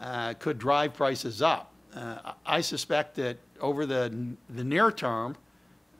uh, could drive prices up. Uh, I suspect that over the, the near term,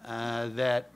uh, that,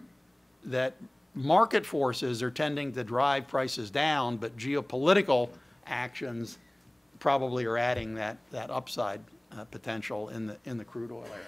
that market forces are tending to drive prices down, but geopolitical actions probably are adding that, that upside uh, potential in the, in the crude oil area.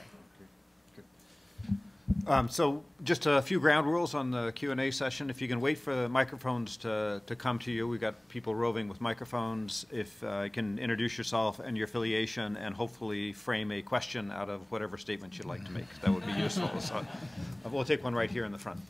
Um, So just a few ground rules on the Q and A session. If you can wait for the microphones to, to come to you, we've got people roving with microphones. If uh, you can introduce yourself and your affiliation and hopefully frame a question out of whatever statement you'd like to make, that would be useful. So uh, we'll take one right here in the front.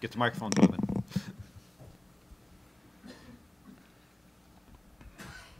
Get the microphones moving.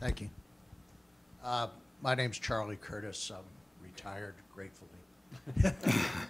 Thank you. Uh, My name's Charlie Curtis. I'm retired gratefully.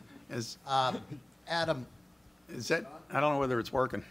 Is, Um, Adam, is that, I don't know whether it's working.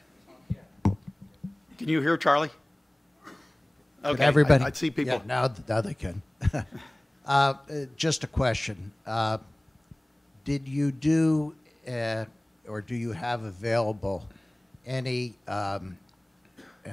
Can you hear Charlie? Okay, I- everybody? I see people- Yeah, now, now they can. uh, uh, just a question. Uh, did you do, uh, or do you have available any um, uh,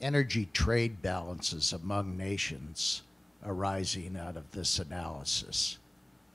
energy trade balances among nations arising out of this analysis?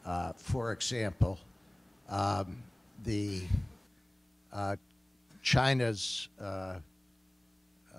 Uh, for example, um, the uh, China's uh,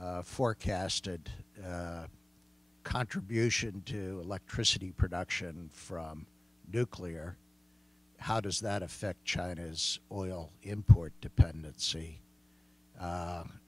uh, forecasted uh, contribution to electricity production from nuclear. How does that affect China's oil import dependency?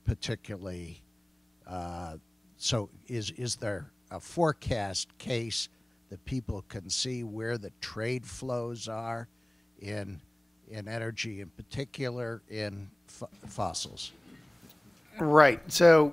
Particularly, so is, is there a forecast case that people can see where the trade flows are in, in energy, in particular in fo- fossils? Right. So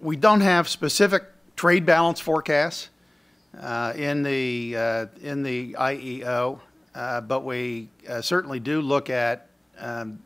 we don't have specific trade balance forecasts uh, in the uh, in the IEO, uh, but we uh, certainly do look at um,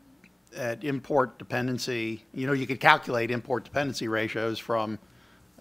at import dependency. You know, you could calculate import dependency ratios from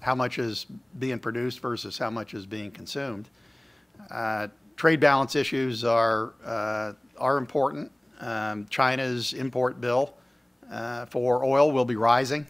how much is being produced versus how much is being consumed. Uh, trade balance issues are uh, are important. Um, China's import bill uh, for oil will be rising,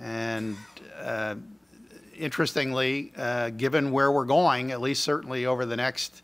and uh, interestingly, uh, given where we're going, at least certainly over the next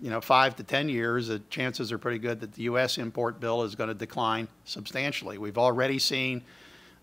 you know five to ten years, the chances are pretty good that the U.S. import bill is going to decline substantially. We've already seen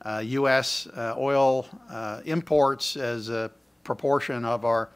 uh, U.S. Uh, oil uh, imports as a proportion of our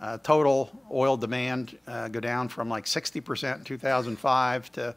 uh, total oil demand uh, go down from like 60% in 2005 to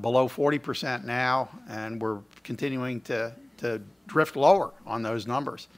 below 40% now, and we're continuing to, to drift lower on those numbers.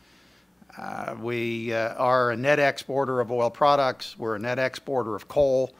Uh, we uh, are a net exporter of oil products. We're a net exporter of coal.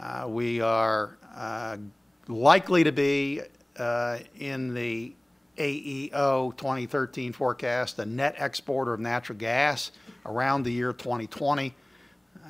Uh, we are likely to be in the AEO 2013 forecast a net exporter of natural gas around the year 2020.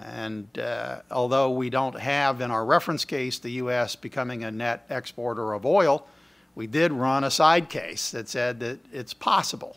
And uh, although we don't have in our reference case the U.S. becoming a net exporter of oil, we did run a side case that said that it's possible,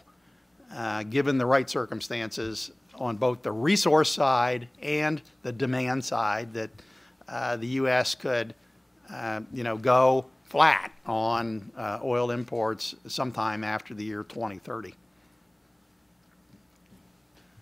uh, given the right circumstances on both the resource side and the demand side, that uh, the U.S. could, uh, you know, go flat on uh, oil imports sometime after the year 2030.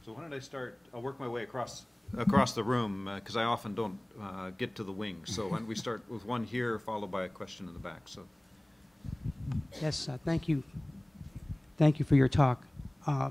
So why don't I start, I'll work my way across, across the room, because I often don't uh, get to the wings. So why don't we start with one here, followed by a question in the back, so. Yes, uh, thank you. Thank you for your talk. Uh,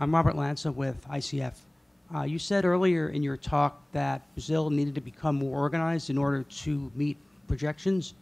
I'm Robert Lanza with ICF. Uh, you said earlier in your talk that Brazil needed to become more organized in order to meet projections.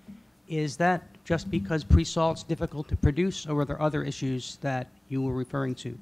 Is that just because pre-salt's difficult to produce, or were there other issues that you were referring to?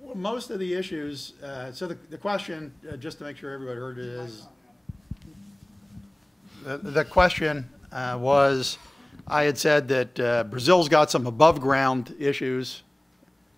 Well, most of the issues, uh, so the, the question, uh, just to make sure everybody heard it, is the, the question uh, was, I had said that uh, Brazil's got some above-ground issues.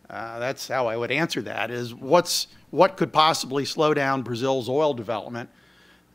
Uh, that's how I would answer that, is what's, what could possibly slow down Brazil's oil development?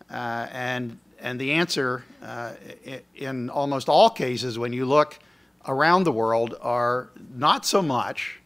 Uh, and, and the answer, uh, in almost all cases, when you look around the world, are not so much.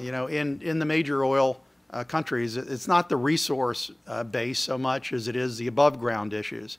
You know, in, in the major oil uh, countries, it's not the resource uh, base so much as it is the above ground issues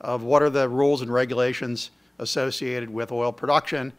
of what are the rules and regulations associated with oil production,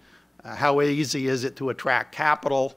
uh, how easy is it to attract capital,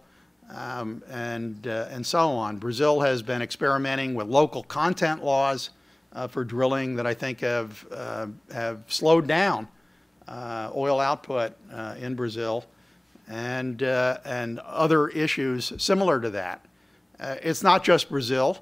um, and, uh, and so on. Brazil has been experimenting with local content laws uh, for drilling that I think have, uh, have slowed down uh, oil output uh, in Brazil and, uh, and other issues similar to that. It's not just Brazil.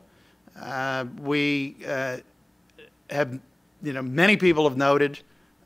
We have, you know, many people have noted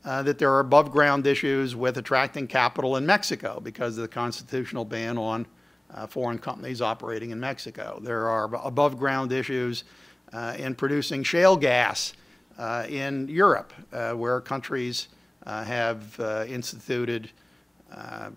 uh, that there are above ground issues with attracting capital in Mexico because of the constitutional ban on uh, foreign companies operating in Mexico. There are above ground issues in producing shale gas uh, in Europe, uh, where countries uh, have uh, instituted uh,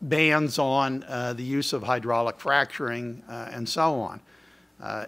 bans on uh, the use of hydraulic fracturing uh, and so on. Uh,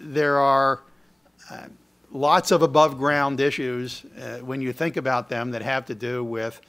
there are uh, lots of above ground issues uh, when you think about them that have to do with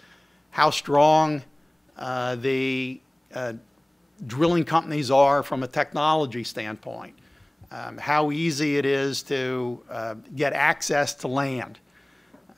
how strong uh, the uh, drilling companies are from a technology standpoint, um, how easy it is to uh, get access to land,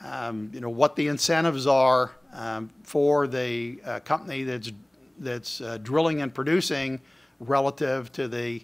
um, you know, what the incentives are um, for the uh, company that's, that's uh, drilling and producing relative to the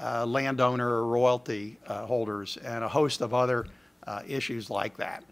uh, landowner or royalty uh, holders, and a host of other uh, issues like that.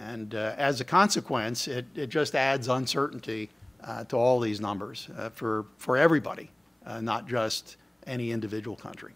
And as a consequence, it, it just adds uncertainty uh, to all these numbers uh, for, for everybody, uh, not just any individual country.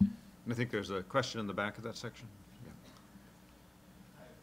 And I think there's a question in the back of that section. Yeah.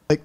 Blake,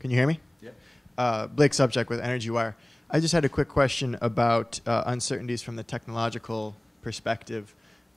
can you hear me? Yeah. Uh, Blake Sobczak with Energy Wire. I just had a quick question about uh, uncertainties from the technological perspective.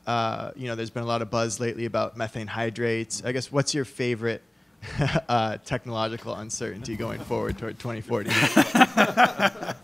Uh, you know, there's been a lot of buzz lately about methane hydrates. I guess what's your favorite uh, technological uncertainty going forward toward 2040?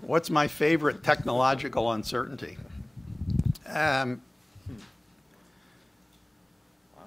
What's my favorite technological uncertainty? Um,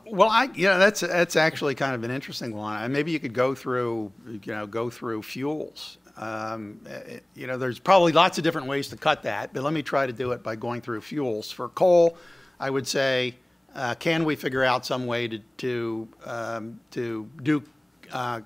well, I, you know, that's, that's actually kind of an interesting one. And Maybe you could go through, you know, go through fuels. Um, eh, you know, there's probably lots of different ways to cut that, but let me try to do it by going through fuels. For coal, I would say, uh, can we figure out some way to, to, um, to do uh,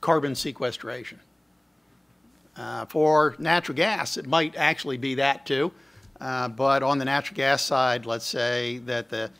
carbon sequestration? Uh, For natural gas, it might actually be that too. Uh, But on the natural gas side, let's say that the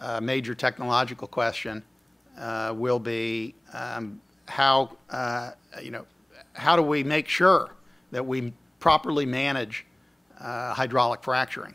uh, major technological question uh, will be um, how, you know, how do we make sure that we properly manage hydraulic fracturing?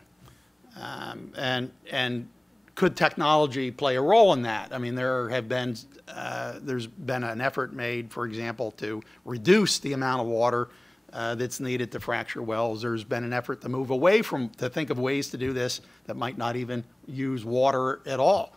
Um, And, and could technology play a role in that? I mean, there have been, uh, there's been an effort made, for example, to reduce the amount of water uh, that's needed to fracture wells. There's been an effort to move away from, to think of ways to do this that might not even use water at all.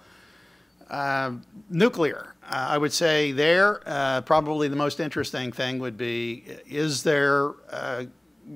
Um, Nuclear, uh, I would say there, uh, probably the most interesting thing would be, is there uh,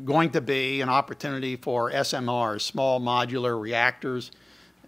going to be an opportunity for SMRs, small modular reactors?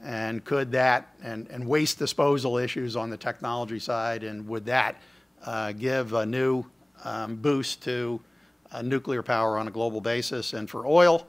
And could that, and, and waste disposal issues on the technology side, and would that uh, give a new um, boost to uh, nuclear power on a global basis? And for oil,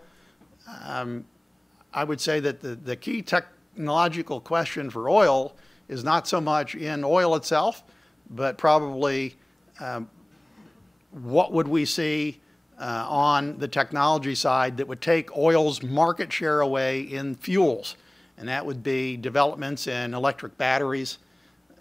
um, I would say that the, the key technological question for oil is not so much in oil itself, but probably um, what would we see uh, on the technology side that would take oil's market share away in fuels? And that would be developments in electric batteries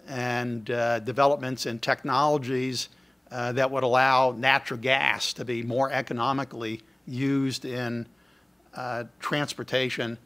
and uh, developments in technologies uh, that would allow natural gas to be more economically used in uh, transportation,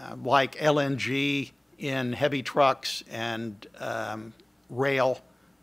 uh, like LNG in heavy trucks and um, rail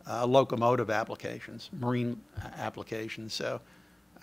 uh, locomotive applications, marine applications. So,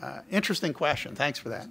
uh, interesting question. Thanks for that.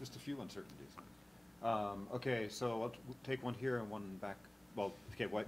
Just a few uncertainties. Um, Okay, so I'll w- take one here and one back, well, okay, what,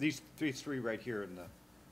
these, these three right here in the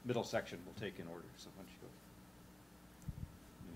middle section we'll take in order, so why don't you go?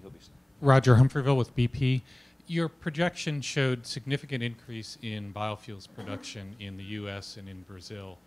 He'll be, s- Roger Humphreyville with BP. Your projection showed significant increase in biofuels production in the U.S. and in Brazil.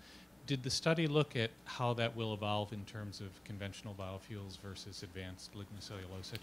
Did the study look at how that will evolve in terms of conventional biofuels versus advanced lignocellulosic?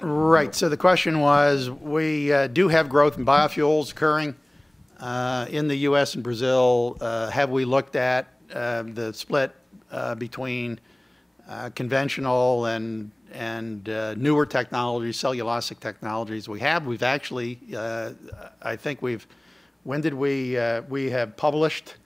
Right. So the question was, we uh, do have growth in biofuels occurring uh, in the U.S. and Brazil. Uh, Have we looked at uh, the split uh, between uh, conventional and, and uh, newer technologies, cellulosic technologies? We have. We've actually, I think we've, when did we, we have published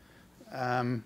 um,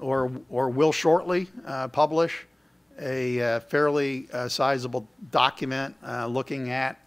or, or will shortly publish a fairly sizable document looking at,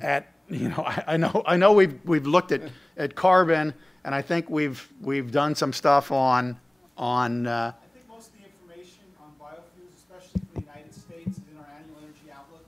at, you know, I, I know, I know we've, we've looked at, at carbon, and I think we've, we've done some stuff on, on, uh, I think most of the information on biofuels, especially for the United States, is in our annual energy outlook.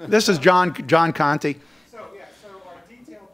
Right. this is John, John Conti. So, yeah, so our detailed,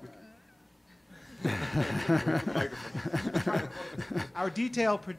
our detailed, pro-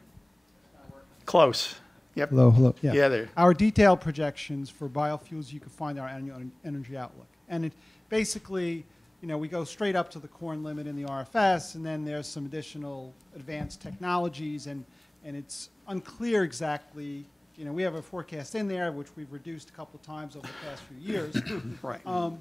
Close. Yep. hello, hello, Yeah, yeah, there. Our detailed projections for biofuels, you can find in our annual energy outlook. And it basically, you know, we go straight up to the corn limit in the RFS, and then there's some additional advanced technologies, and, and it's unclear exactly, You know, we have a forecast in there, which we've reduced a couple of times over the past few years. Right. Um,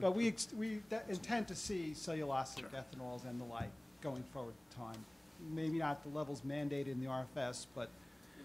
But we, we that- intend to see cellulosic ethanols and the like going forward in time. Maybe not the levels mandated in the RFS, but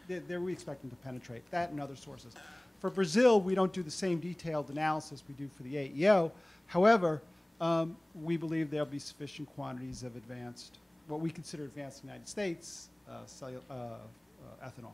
they're, they're we expecting to penetrate that and other sources. For Brazil, we don't do the same detailed analysis we do for the AEO. However, um, we believe there'll be sufficient quantities of advanced, what we consider advanced in the United States, uh, uh, uh, ethanol.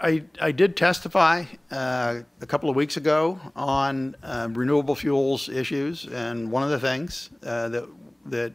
I did testify uh, a couple of weeks ago on uh, renewable fuels issues, and one of the things uh, that that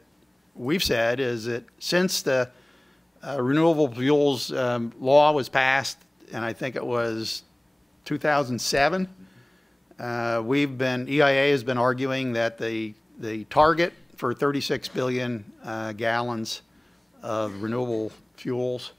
we've said is that since the uh, renewable fuels um, law was passed, and I think it was 2007, uh, we've been EIA has been arguing that the the target for 36 billion uh, gallons of renewable fuels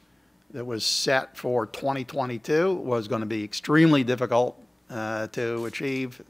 that was set for 2022 was going to be extremely difficult uh, to achieve.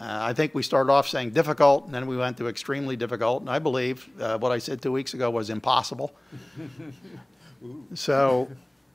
Uh, I think we started off saying difficult, and then we went to extremely difficult, and I believe uh, what I said two weeks ago was impossible. so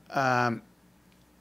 um,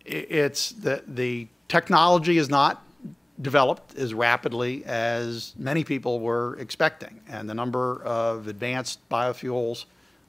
i it's the, the technology is not developed as rapidly as many people were expecting, and the number of advanced biofuels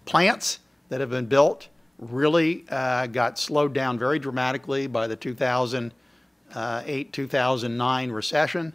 plants that have been built really uh, got slowed down very dramatically by the 2008 2009 recession.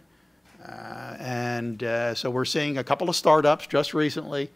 Uh, and uh, so we're seeing a couple of startups just recently,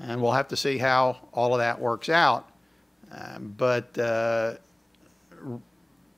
and we'll have to see how all of that works out. Um, but uh,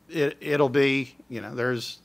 it, it'll be, you know, there's,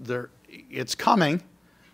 there, it's coming,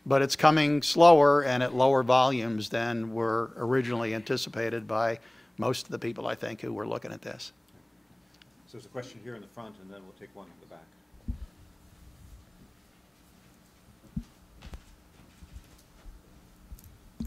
but it's coming slower and at lower volumes than were originally anticipated by most of the people, I think, who were looking at this. So there's a question here in the front, and then we'll take one in the back.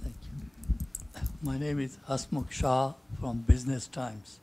Thank you. My name is Hasmukh Shah from Business Times.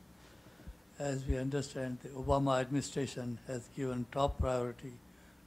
As we understand, the Obama administration has given top priority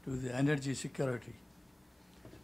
to the energy security,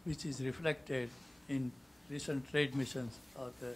which is reflected in recent trade missions of the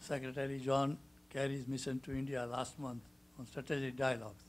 Secretary John Kerry's mission to India last month on strategic dialogues.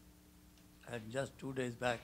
And just two days back,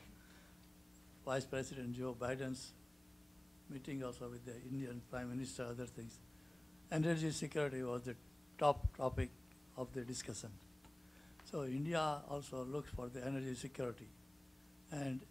Vice President Joe Biden's meeting also with the Indian Prime Minister, other things. Energy security was the top topic of the discussion. So India also looks for the energy security. And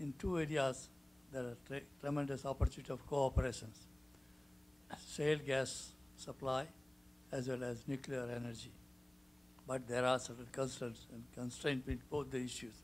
in two areas, there are tremendous opportunity of cooperations. Shale gas supply as well as nuclear energy. But there are certain concerns and constraints with both the issues.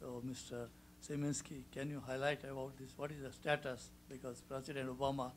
So Mr. Sieminski, can you highlight about this? What is the status? Because President Obama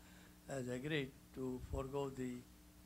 has agreed to forego the,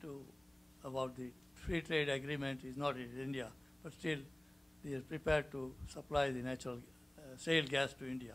to, about the free trade agreement is not in India, but still they are prepared to supply the natural shale gas to India.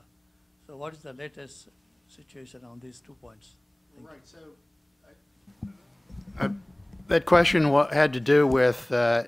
So what is the latest situation on these two points? Thank you. Right, so. That question had to do with, uh,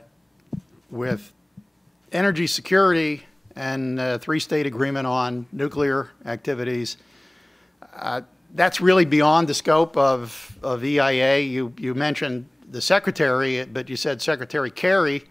with energy security and uh, three-state agreement on nuclear activities. Uh, That's really beyond the scope of, of EIA. You, you mentioned the secretary, but you said Secretary Kerry.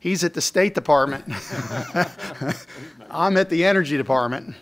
He's at the State Department. I'm at the Energy Department.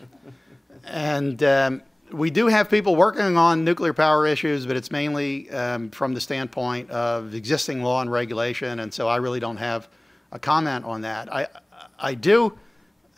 And um, we do have people working on nuclear power issues, but it's mainly um, from the standpoint of existing law and regulation, and so I really don't have a comment on that. I, I do,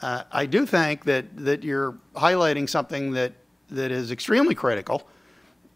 uh, I do think that, that you're highlighting something that, that is extremely critical,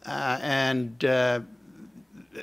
uh, and uh,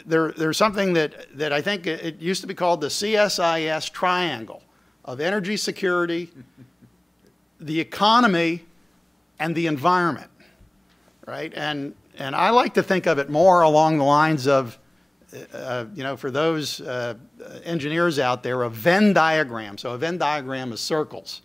there, there's something that, that I think it used to be called the CSIS triangle of energy security, the economy, and the environment, right? And, and I like to think of it more along the lines of, uh, you know, for those uh, engineers out there, a Venn diagram. So a Venn diagram is circles.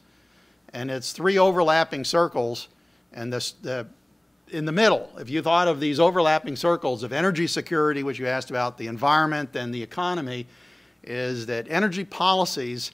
And it's three overlapping circles, and this, the, in the middle, if you thought of these overlapping circles of energy security, which you asked about, the environment and the economy, is that energy policies,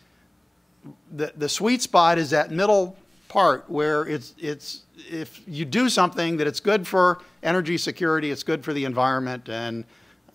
the, the sweet spot is that middle part where it's, it's, if you do something that it's good for energy security, it's good for the environment, and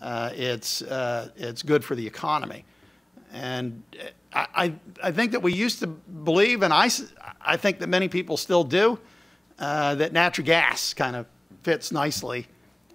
uh, it's, uh, it's good for the economy. And I, I I think that we used to believe, and I, I think that many people still do, uh, that natural gas kind of fits nicely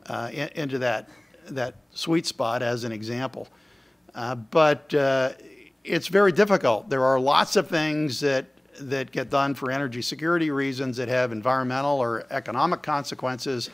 uh, in- into that, that sweet spot as an example. Uh, But uh, it's very difficult. There are lots of things that, that get done for energy security reasons that have environmental or economic consequences,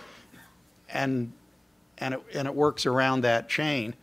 and, and it, and it works around that chain.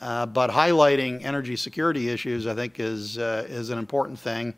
Uh, But highlighting energy security issues, I think, is, is an important thing.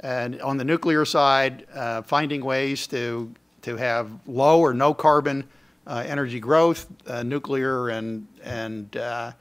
And on the nuclear side, uh, finding ways to, to have low or no carbon uh, energy growth, uh, nuclear and, and uh,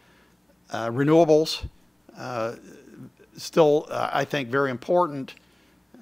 uh, renewables, uh, still, I think, very important.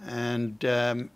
And um,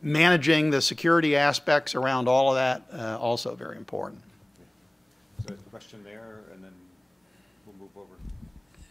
managing the security aspects around all of that, also very important. So question there, and then we'll move over.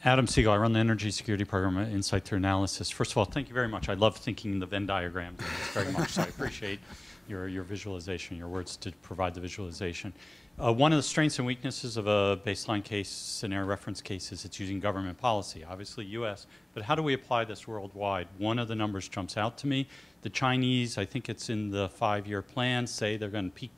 Adam Siegel, I run the Energy Security Program at Insight Through Analysis. First of all, thank you very much. I love thinking in the Venn diagram very much, so I appreciate your, your visualization, your words to provide the visualization. Uh, one of the strengths and weaknesses of a baseline case, scenario reference case, is it's using government policy, obviously US, but how do we apply this worldwide? One of the numbers jumps out to me. The Chinese, I think it's in the five-year plan, say they're going to peak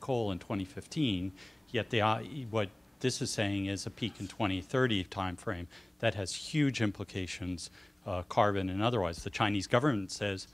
coal in 2015, yet they, uh, what this is saying is a peak in 2030 timeframe that has huge implications, uh, carbon and otherwise. The Chinese government says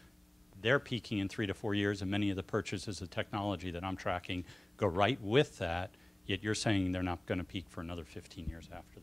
they're peaking in three to four years, and many of the purchases of technology that I'm tracking go right with that. Yet you're saying they're not going to peak for another 15 years after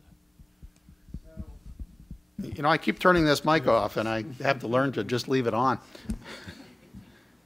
that. You know, I keep turning this mic off, and I have to learn to just leave it on.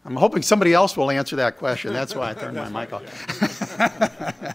I'm hoping somebody else will answer that question. That's why I turned my mic off.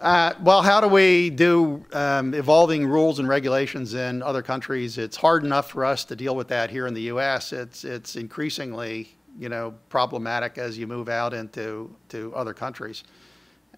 Uh, Well, how do we do um, evolving rules and regulations in other countries? It's hard enough for us to deal with that here in the U.S. It's, it's increasingly, you know, problematic as you move out into, to other countries.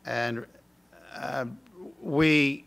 And uh, we,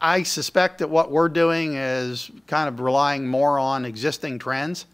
I- suspect that what we're doing is kind of relying more on existing trends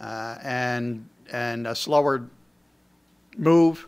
uh, and, and a slower move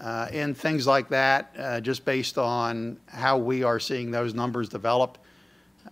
uh, in things like that, uh, just based on how we are seeing those numbers develop.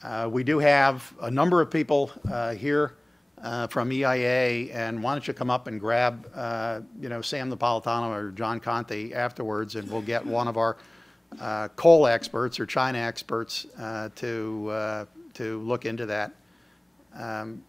Uh, We do have a number of people uh, here uh, from EIA, and why don't you come up and grab, uh, you know, Sam Napolitano or John Conti afterwards, and we'll get one of our coal experts or China experts to, to look into that. Um,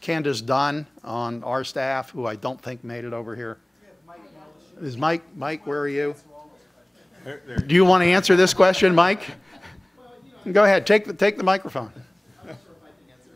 Candace Dunn on our staff, who I don't think made it over here. Is Mike, Mike, where are you? Do you want to answer this question, Mike? Go ahead, take, the take the microphone.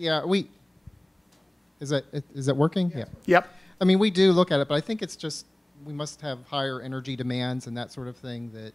Yeah, we, is that, is that working? Yeah. Yep, I mean, we do look at it, but I think it's just, we must have higher energy demands and that sort of thing that,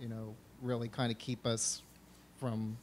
you know, really kind of keep us from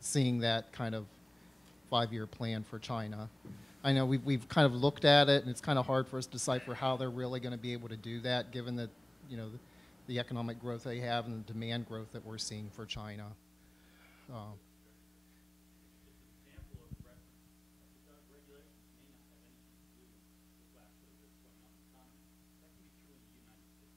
seeing that kind of five-year plan for China. I know we've, we've kind of looked at it, and it's kind of hard for us to decipher how they're really going to be able to do that, given that, you know, the, the economic growth they have and the demand growth that we're seeing for China. Um,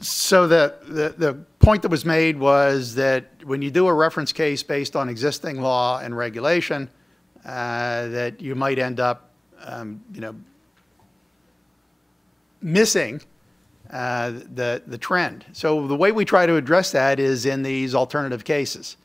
so the, the, the point that was made was that when you do a reference case based on existing law and regulation, uh, that you might end up, um, you know, missing uh, the, the trend. So the way we try to address that is in these alternative cases.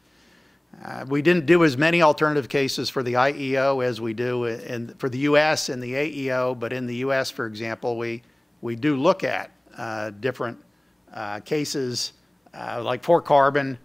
Uh, we didn't do as many alternative cases for the IEO as we do in, for the U.S. and the AEO, but in the U.S., for example, we, we do look at uh, different cases uh, like for carbon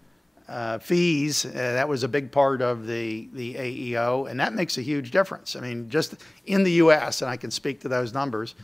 uh, fees. Uh, that was a big part of the, the AEO, and that makes a huge difference. I mean, just in the U.S., and I can speak to those numbers,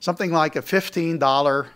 something like a $15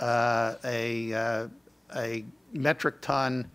uh, a, uh, a metric ton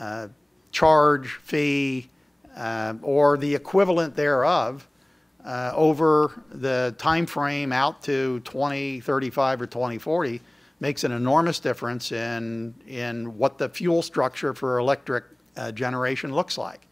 uh, charge fee uh, or the equivalent thereof uh, over the time frame out to 2035 or 2040 makes an enormous difference in, in what the fuel structure for electric uh, generation looks like.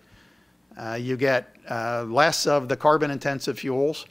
Uh, you get uh, less of the carbon intensive fuels,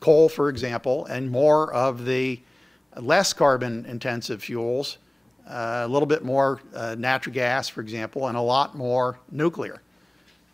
coal, for example, and more of the less carbon intensive fuels, uh, a little bit more uh, natural gas, for example, and a lot more nuclear.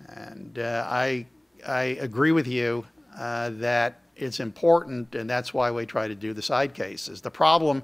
And uh, I, I agree with you that it's important, and that's why we try to do the side cases. The problem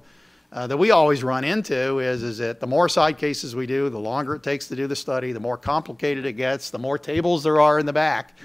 uh, that we always run into is, is that the more side cases we do, the longer it takes to do the study, the more complicated it gets, the more tables there are in the back.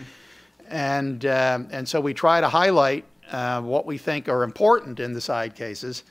And, um, and so we try to highlight uh, what we think are important in the side cases,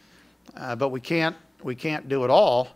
uh, but we can't, we can't do it all.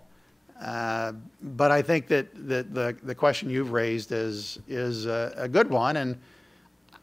Uh, but I think that, that the, the question you've raised is, is a, a good one. And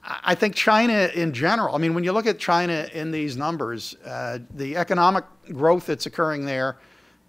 I think China in general, I mean, when you look at China in these numbers, uh, the economic growth that's occurring there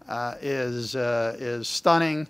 uh, is uh, is stunning.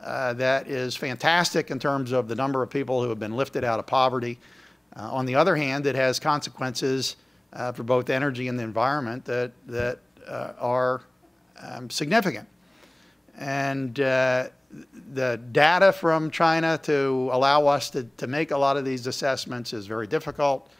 Uh, that is fantastic in terms of the number of people who have been lifted out of poverty. Uh, on the other hand, it has consequences uh, for both energy and the environment that, that are um, significant. And the data from China to allow us to, to make a lot of these assessments is very difficult.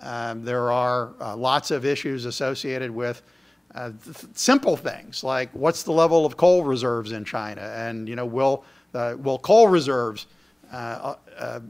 Um, there are uh, lots of issues associated with uh, th- simple things like what's the level of coal reserves in China, and you know will uh, will coal reserves uh, uh,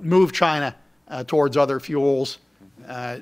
move China uh, towards other fuels,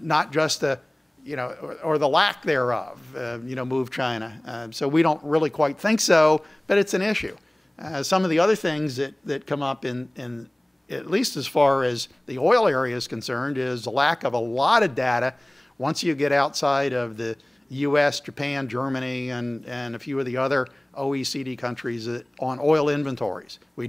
not just the you know or, or the lack thereof, you know, move China. So we don't really quite think so, but it's an issue. Uh, some of the other things that, that come up in, in at least as far as the oil area is concerned, is the lack of a lot of data once you get outside of the US, Japan, Germany, and, and a few of the other OECD countries that- on oil inventories. We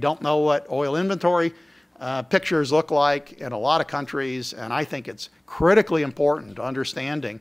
don't know what oil inventory uh, pictures look like in a lot of countries, and I think it's critically important to understanding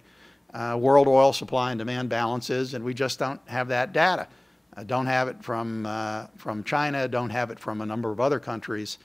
uh, world oil supply and demand balances, and we just don't have that data. I don't have it from, uh, from China, don't have it from a number of other countries,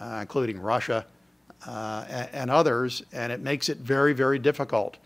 uh, including Russia uh, and, and others, and it makes it very, very difficult.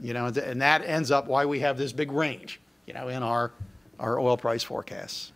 You know, and that ends up why we have this big range, you know, in our, our oil price forecasts.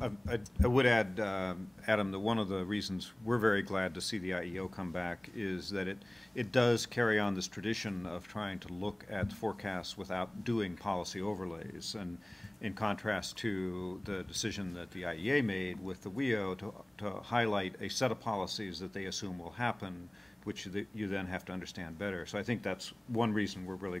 I- I I would add, um, Adam, that one of the reasons we're very glad to see the IEO come back is that it, it does carry on this tradition of trying to look at forecasts without doing policy overlays. And in contrast to the decision that the IEA made with the WEO to, to highlight a set of policies that they assume will happen, which you you then have to understand better. So I think that's one reason we're really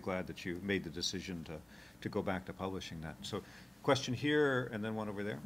glad that you made the decision to, to go back to publishing that. So question here, and then one over there.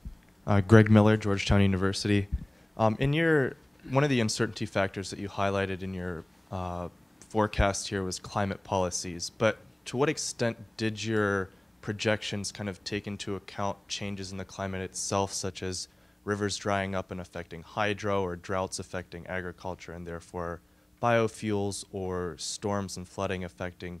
Uh, Greg Miller, Georgetown University. Um, in your one of the uncertainty factors that you highlighted in your uh, forecast here was climate policies. But to what extent did your projections kind of take into account changes in the climate itself, such as rivers drying up and affecting hydro, or droughts affecting agriculture, and therefore biofuels, or storms and flooding affecting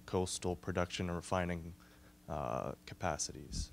coastal production and refining uh, capacities?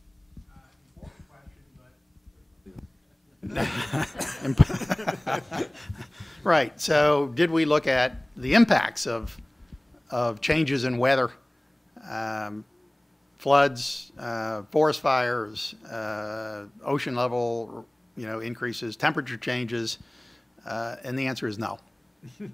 Right. So did we look at the impacts of, of changes in weather, um, floods, uh, forest fires, uh, ocean level, you know, increases, temperature changes? Uh, and the answer is no.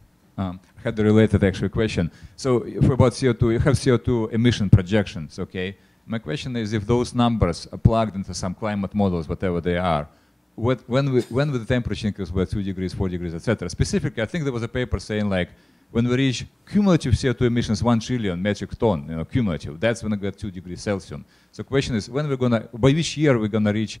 Um, I had a related actually question. So for about CO2, you have CO2 emission projections, okay? My question is if those numbers are plugged into some climate models, whatever they are, what, when, we, when will the temperature increase by 2 degrees, 4 degrees, etc.? Specifically, I think there was a paper saying like, when we reach cumulative CO2 emissions 1 trillion metric ton, you know, cumulative, that's when we get 2 degrees Celsius. So the question is, when we're gonna, by which year we're gonna reach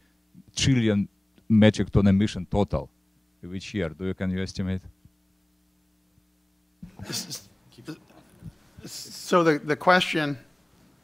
trillion metric ton emission total? Which year? Do you, can you estimate? So the, the question,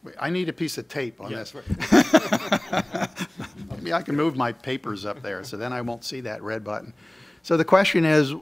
wait, I need a piece of tape on this. Maybe I can move my papers up there, so then I won't see that red button. So the question is,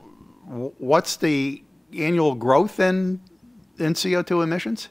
what's the annual growth in, in CO2 emissions?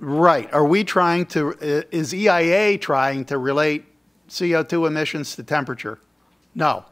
Right. Are we trying to, is EIA trying to relate CO2 emissions to temperature? No.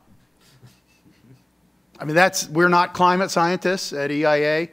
I mean, that's, we're not climate scientists at EIA,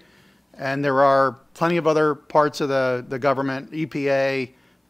and there are plenty of other parts of the, the government, EPA,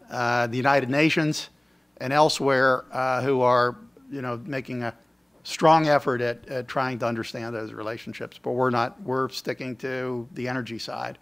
uh, the United Nations, and elsewhere uh, who are, you know, making a strong effort at, at trying to understand those relationships. But we're not, we're sticking to the energy side.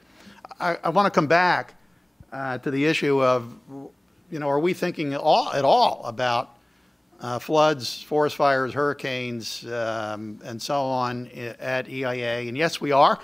I, I want to come back uh, to the issue of, you know, are we thinking all, at all about uh, floods, forest fires, hurricanes, um, and so on at EIA? And yes, we are.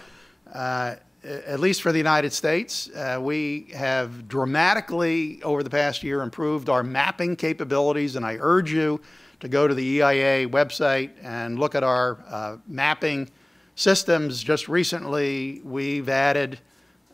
Uh, at least for the United States, uh, we have dramatically over the past year improved our mapping capabilities, and I urge you to go to the EIA website and look at our uh, mapping systems. Just recently, we've added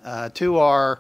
uh, to our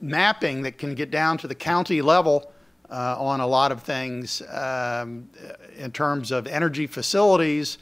mapping that can get down to the county level uh, on a lot of things um, in terms of energy facilities,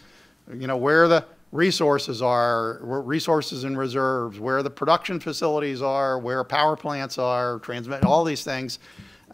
you know, where the resources are, resources and reserves, where the production facilities are, where power plants are, transmit, all these things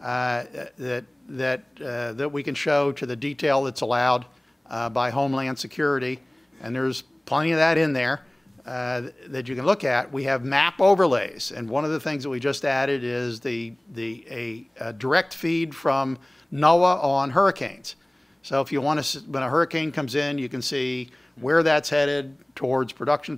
uh, that, that, uh, that we can show to the detail that's allowed uh, by Homeland Security. And there's plenty of that in there uh, that you can look at. We have map overlays, and one of the things that we just added is the, the, a, a direct feed from NOAA on hurricanes. So if you want to, when a hurricane comes in, you can see where that's headed towards production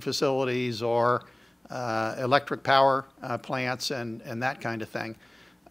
facilities or uh, electric power uh, plants and, and that kind of thing.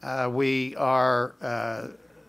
Uh, we are, uh,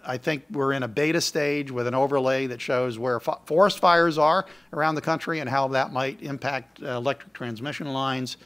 I think we're in a beta stage with an overlay that shows where fo- forest fires are around the country and how that might impact uh, electric transmission lines.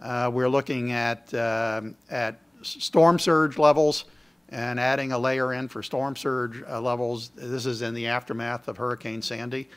Uh, we're looking at, um, at storm surge levels and adding a layer in for storm surge uh, levels. This is in the aftermath of Hurricane Sandy.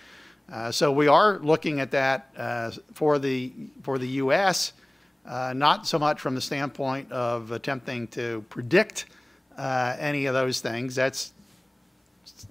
Uh, so we are looking at that uh, for the for the U.S. Uh, not so much from the standpoint of attempting to predict uh, any of those things. That's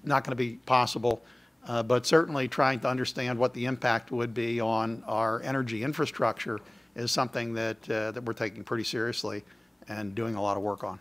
not going to be possible. Uh, but certainly trying to understand what the impact would be on our energy infrastructure is something that uh, that we're taking pretty seriously and doing a lot of work on.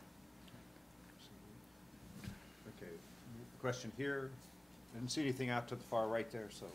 Okay, question here. Didn't see anything out to the far right there, so.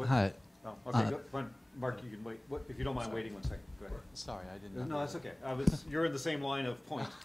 uh, Hi. Oh, okay, Uh, go, one- Mark, you can wait, what, if you don't mind waiting one second, go ahead. Sorry, I didn't. No, that's okay. I was, you're in the same line of point.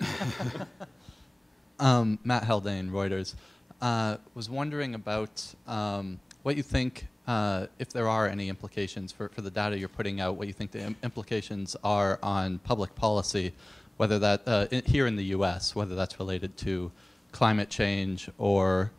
Um, Matt Haldane, Reuters. Uh, was wondering about um, what you think, uh, if there are any implications for, for the data you're putting out, what you think the im- implications are on public policy, whether that, uh, in, here in the US, whether that's related to climate change or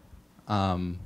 um,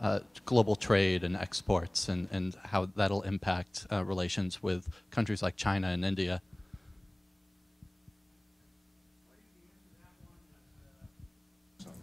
uh, global trade and exports, and, and how that'll impact uh, relations with countries like China and India.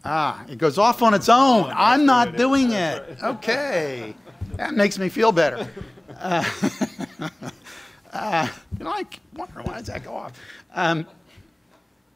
Ah, it goes off on its own. I'm not doing it. Okay. That makes me feel better. Uh, uh, you know, I wonder why does that go off? Um,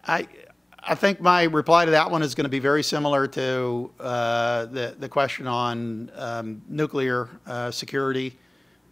I, I think my reply to that one is going to be very similar to uh, the, the question on um, nuclear uh, security.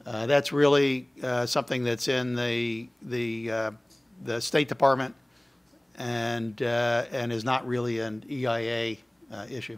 Uh, that's really uh, something that's in the, the, uh, the State Department and, uh, and is not really an EIA uh, issue.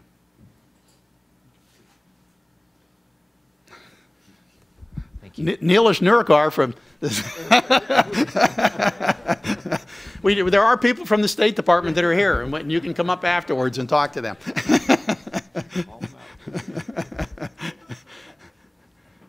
Thank N- Neelish Nurkar from, we, there are people from the State Department that are here, and you can come up afterwards and talk to them.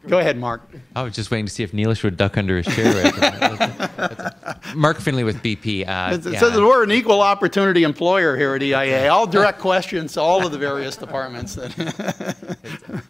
Go ahead, Mark. I was just waiting to see if Neelish would duck under his chair. Right Mark Finley with BP. Uh, It yeah. says that we're an equal opportunity employer here at EIA. I'll direct questions to all of the various departments. that-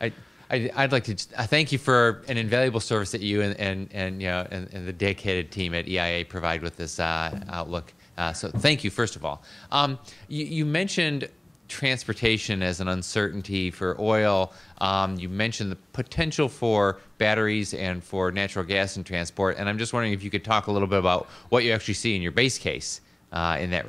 I, I, I'd like to uh, thank you for an invaluable service that you and, and, and you know and, and the dedicated team at EIA provide with this uh, outlook. Uh, so thank you, first of all. Um, you, you mentioned transportation as an uncertainty for oil. Um, you mentioned the potential for batteries and for natural gas in transport. And I'm just wondering if you could talk a little bit about what you actually see in your base case uh, in that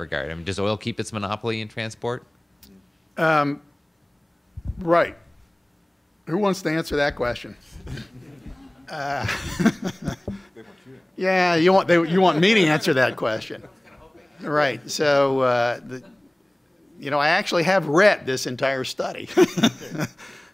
regard. I mean, does oil keep its monopoly in transport? Um, Right. Who wants to answer that question? Uh, Yeah, you want, they- you want me to answer that question? Right, so, uh, the- you know, I actually have read this entire study,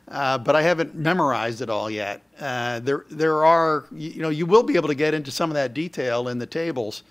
Uh, but I haven't memorized it all yet. Uh, There, there are, you you know, you will be able to get into some of that detail in the tables.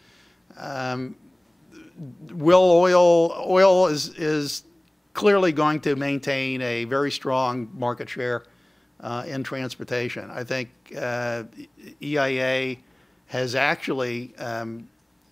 Um, Will oil, oil is, is clearly going to maintain a very strong market share uh, in transportation. I think uh, EIA has actually um,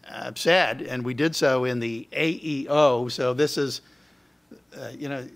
uh, said, and we did so in the AEO, so this is, uh, you know,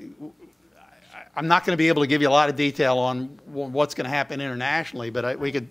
I'm not going to be able to give you a lot of detail on what's going to happen internationally, but I- we could.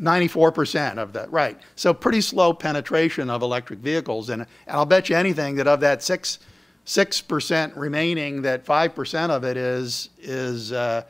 94% of that, right. So pretty slow penetration of electric vehicles. And, and I'll bet you anything that of that 6, 6% remaining, that 5% of it is, is uh,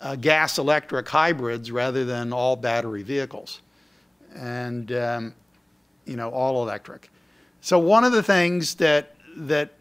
uh, gas electric hybrids rather than all battery vehicles. And, um, you know, all electric. So one of the things that, that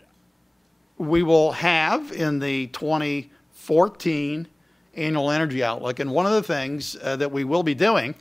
we will have in the 2014 annual energy outlook, and one of the things uh, that we will be doing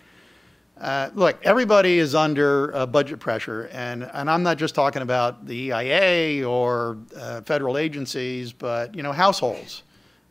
uh, look, everybody is under uh, budget pressure, and, and I'm not just talking about the EIA or uh, federal agencies, but you know households.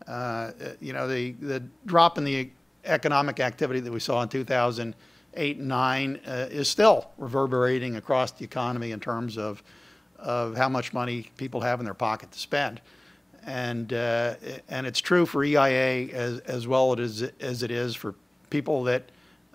Uh, you know the the drop in the economic activity that we saw in 2008 and 9 uh, is still reverberating across the economy in terms of of how much money people have in their pocket to spend, and uh, and it's true for EIA as as well as as it is for people that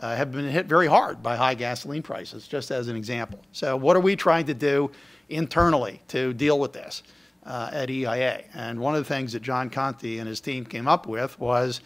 uh, have been hit very hard by high gasoline prices, just as an example. So, what are we trying to do internally to deal with this uh, at EIA? And one of the things that John Conti and his team came up with was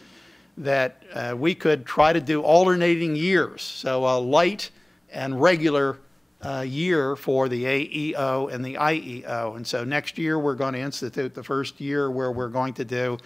that uh, we could try to do alternating years, so a light and regular uh, year for the AEO and the IEO. And so next year we're going to institute the first year where we're going to do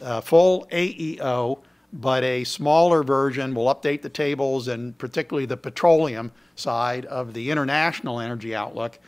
uh, full AEO but a smaller version We'll update the tables and particularly the petroleum side of the international energy outlook.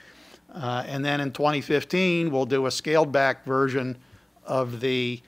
Uh, and then in 2015, we'll do a scaled back version of the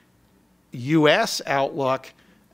U.S. outlook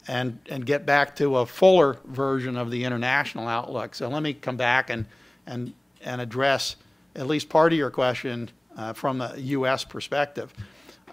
and, and get back to a fuller version of the international outlook. So let me come back and, and, and address at least part of your question uh, from a U.S. perspective.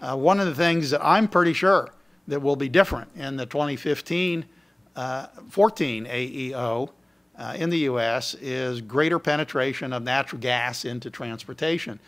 Uh, one of the things that I'm pretty sure that will be different in the 2015 uh, 14 AEO uh, in the U.S. is greater penetration of natural gas into transportation.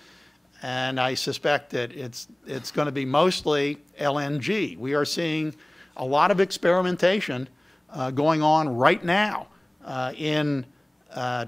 And I suspect that it's, it's going to be mostly LNG. We are seeing a lot of experimentation uh, going on right now uh, in uh,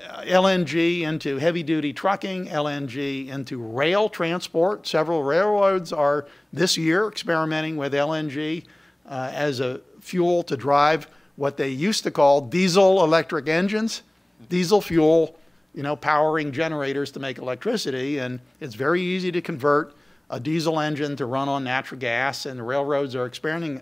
LNG into heavy duty trucking, LNG into rail transport. Several railroads are this year experimenting with LNG uh, as a fuel to drive what they used to call diesel electric engines, diesel fuel, you know, powering generators to make electricity. And it's very easy to convert a diesel engine to run on natural gas, and the railroads are experimenting,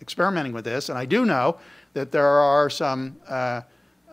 experimenting with this. And I do know that there are some uh,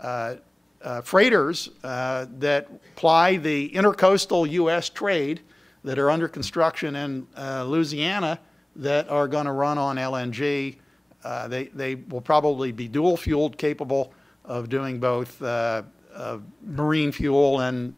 uh, uh, freighters uh, that ply the intercoastal U.S. trade that are under construction in uh, Louisiana that are going to run on LNG. Uh, they, they will probably be dual fueled, capable of doing both uh, uh, marine fuel and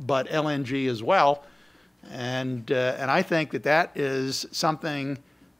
but LNG as well. And and I think that that is something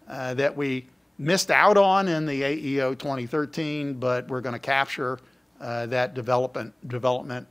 that we missed out on in the AEO 2013, but we're going to capture uh, that development, development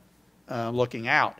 uh, looking out.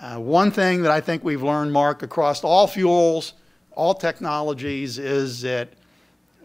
Uh, one thing that I think we've learned, Mark, across all fuels, all technologies, is that,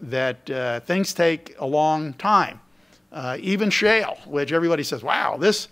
that uh, things take a long time. Uh, even shale, which everybody says, wow, this,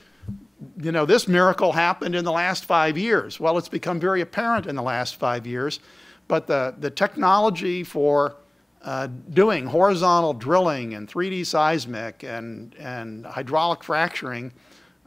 you know, this miracle happened in the last five years. Well, it's become very apparent in the last five years, but the, the technology for uh, doing horizontal drilling and 3D seismic and, and hydraulic fracturing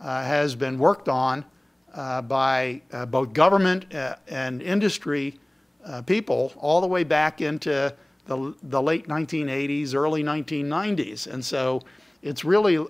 uh, has been worked on uh, by uh, both government and industry people all the way back into the, the late 1980s, early 1990s. And so it's really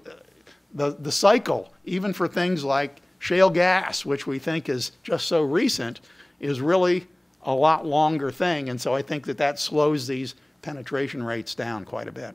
the, the cycle, even for things like shale gas, which we think is just so recent, is really a lot longer thing. And so I think that that slows these penetration rates down quite a bit.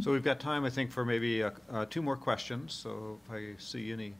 So we've got time, I think, for maybe uh, uh, two more questions. So if I see any.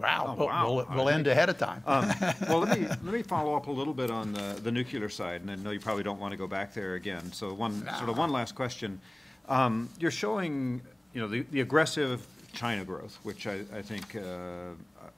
Wow, Oh, we'll- wow. we'll, we'll end ahead of time. Um, Well, let me, let me follow up a little bit on the, the nuclear side, and I know you probably don't want to go back there again. So one, sort of one last question. Um, You're showing you know, the, the aggressive China growth, which I, I think uh,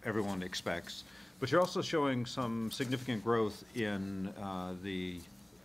everyone expects, but you're also showing some significant growth in uh, the,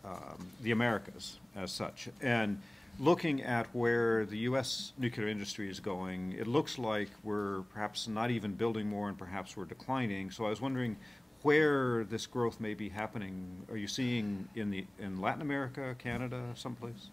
um, the Americas as such. And looking at where the U.S. nuclear industry is going, it looks like we're perhaps not even building more and perhaps we're declining. So I was wondering where this growth may be happening. Are you seeing in the in Latin America, Canada, someplace?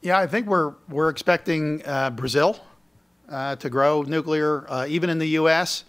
Yeah, I think we're we're expecting uh, Brazil uh, to grow nuclear, uh, even in the U.S.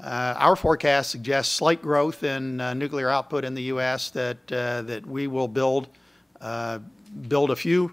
Uh, our forecast suggests slight growth in uh, nuclear output in the U.S. That uh, that we will build build a few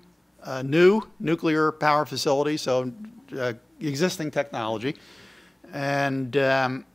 new nuclear power facilities, so existing technology, and um,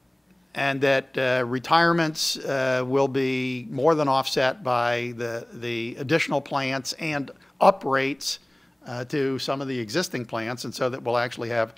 and that uh, retirements uh, will be more than offset by the, the additional plants and uprates uh, to some of the existing plants, and so that we'll actually have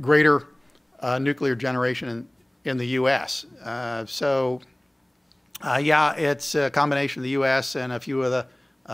greater uh, nuclear generation in, in the U.S. Uh, so, uh, yeah, it's a combination of the U.S. and a few of the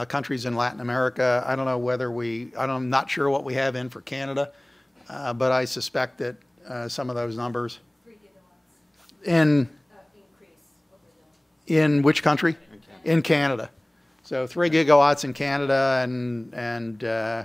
countries in Latin America. I don't know whether we, I am not sure what we have in for Canada, but I suspect that some of those numbers in, in which country? In Canada. So three gigawatts in Canada and, and uh,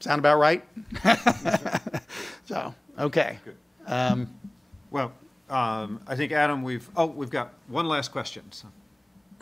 sound about right? so, okay. Um, Well, um, I think, Adam, we've, oh, we've got one last question. so.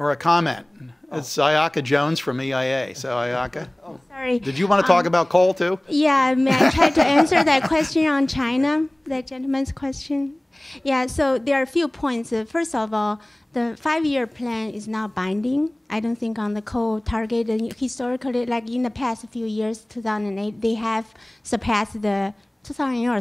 Or a comment. It's Ayaka Jones from EIA. So Ayaka, Sorry. did you want to talk Um, about coal too? Yeah, may I try to answer that question on China, that gentleman's question? Yeah, so there are a few points. Uh, First of all, the five-year plan is not binding. I don't think on the coal target. And Historically, like in the past few years, 2008, they have surpassed the 2008 or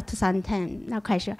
2010, not quite sure.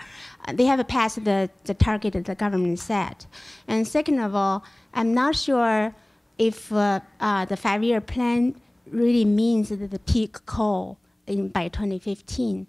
Uh, They have passed the, the target that the government set. And second of all, I'm not sure if uh, uh, the five-year plan really means the peak coal in, by 2015.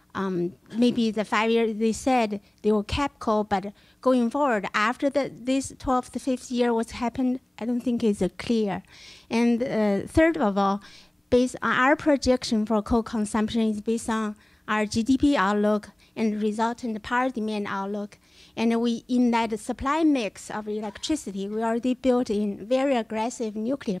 Um, maybe the five years they said they will cap coal, but going forward after the, this 12th, the fifth year what's happened, I don't think it's uh, clear. And uh, third of all, based on our projection for coal consumption is based on our GDP outlook and resultant power demand outlook. And we, in that supply mix of electricity, we already built in very aggressive nuclear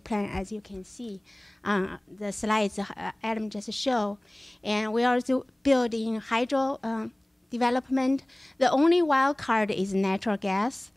plant, as you can see uh, the slides uh, Adam just showed. And we also build in hydro uh, development. The only wild card is natural gas.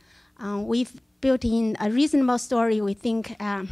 Uh, we've built in a reasonable story we think um,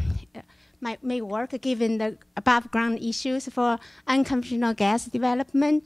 might may work given the above ground issues for unconventional gas development.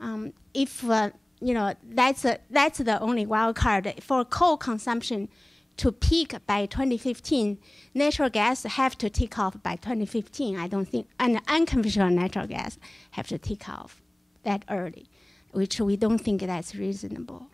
Um, if uh, you know that's a, that's the only wild card for coal consumption to peak by 2015. Natural gas have to take off by 2015. I don't think, and unconventional natural gas have to take off that early, which we don't think that's reasonable.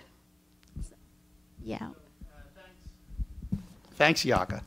So, yeah. Thanks, Yaka.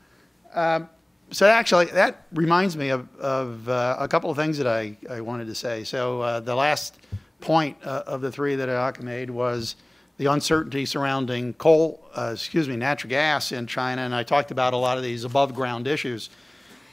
Um, so actually, that reminds me of, of uh, a couple of things that I, I wanted to say. So uh, the last point uh, of the three that Ayaka made was the uncertainty surrounding coal, uh, excuse me, natural gas in China, and I talked about a lot of these above ground issues.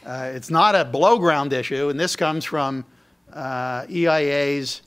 Uh, it's not a below ground issue, and this comes from uh, EIA's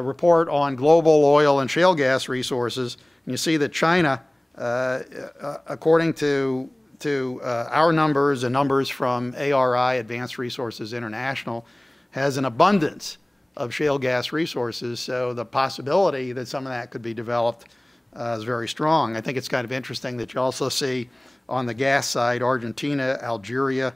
report on global oil and shale gas resources. And you see that China, according to to uh, our numbers and numbers from ARI, Advanced Resources International, has an abundance of shale gas resources. So the possibility that some of that could be developed uh, is very strong. I think it's kind of interesting that you also see on the gas side Argentina, Algeria,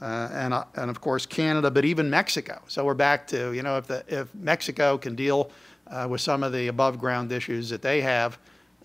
uh, and, uh, and of course Canada, but even Mexico. So we're back to, you know, if, the, if Mexico can deal uh, with some of the above ground issues that they have,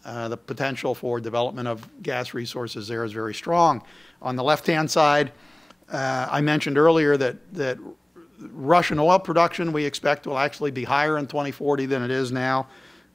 uh, the potential for development of gas resources there is very strong. On the left-hand side, uh, I mentioned earlier that, that Russian oil production we expect will actually be higher in 2040 than it is now.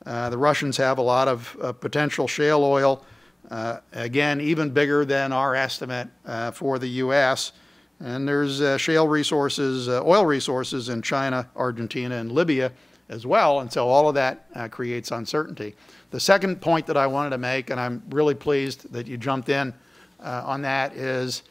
Uh, the Russians have a lot of uh, potential shale oil, uh, again, even bigger than our estimate uh, for the U.S. And there's shale resources, oil resources in China, Argentina, and Libya as well. And so all of that creates uncertainty. The second point that I wanted to make, and I'm really pleased that you jumped in uh, on that, is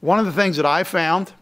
one of the things that I found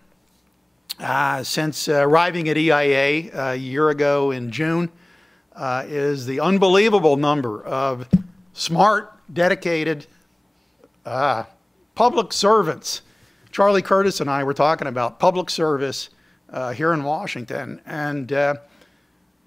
uh, since uh, arriving at EIA a year ago in June uh, is the unbelievable number of smart, dedicated uh, public servants. Charlie Curtis and I were talking about public service uh, here in Washington, and uh,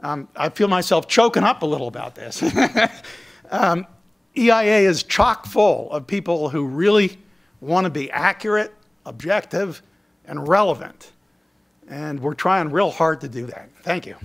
um, I feel myself choking up a little about this. um, EIA is chock full of people who really want to be accurate, objective, and relevant. And we're trying real hard to do that. Thank you.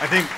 I think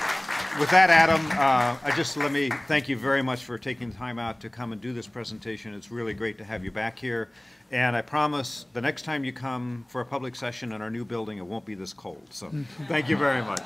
with that, Adam, uh, I just let me thank you very much for taking the time out to come and do this presentation. It's really great to have you back here. And I promise the next time you come for a public session in our new building, it won't be this cold. So thank you very much.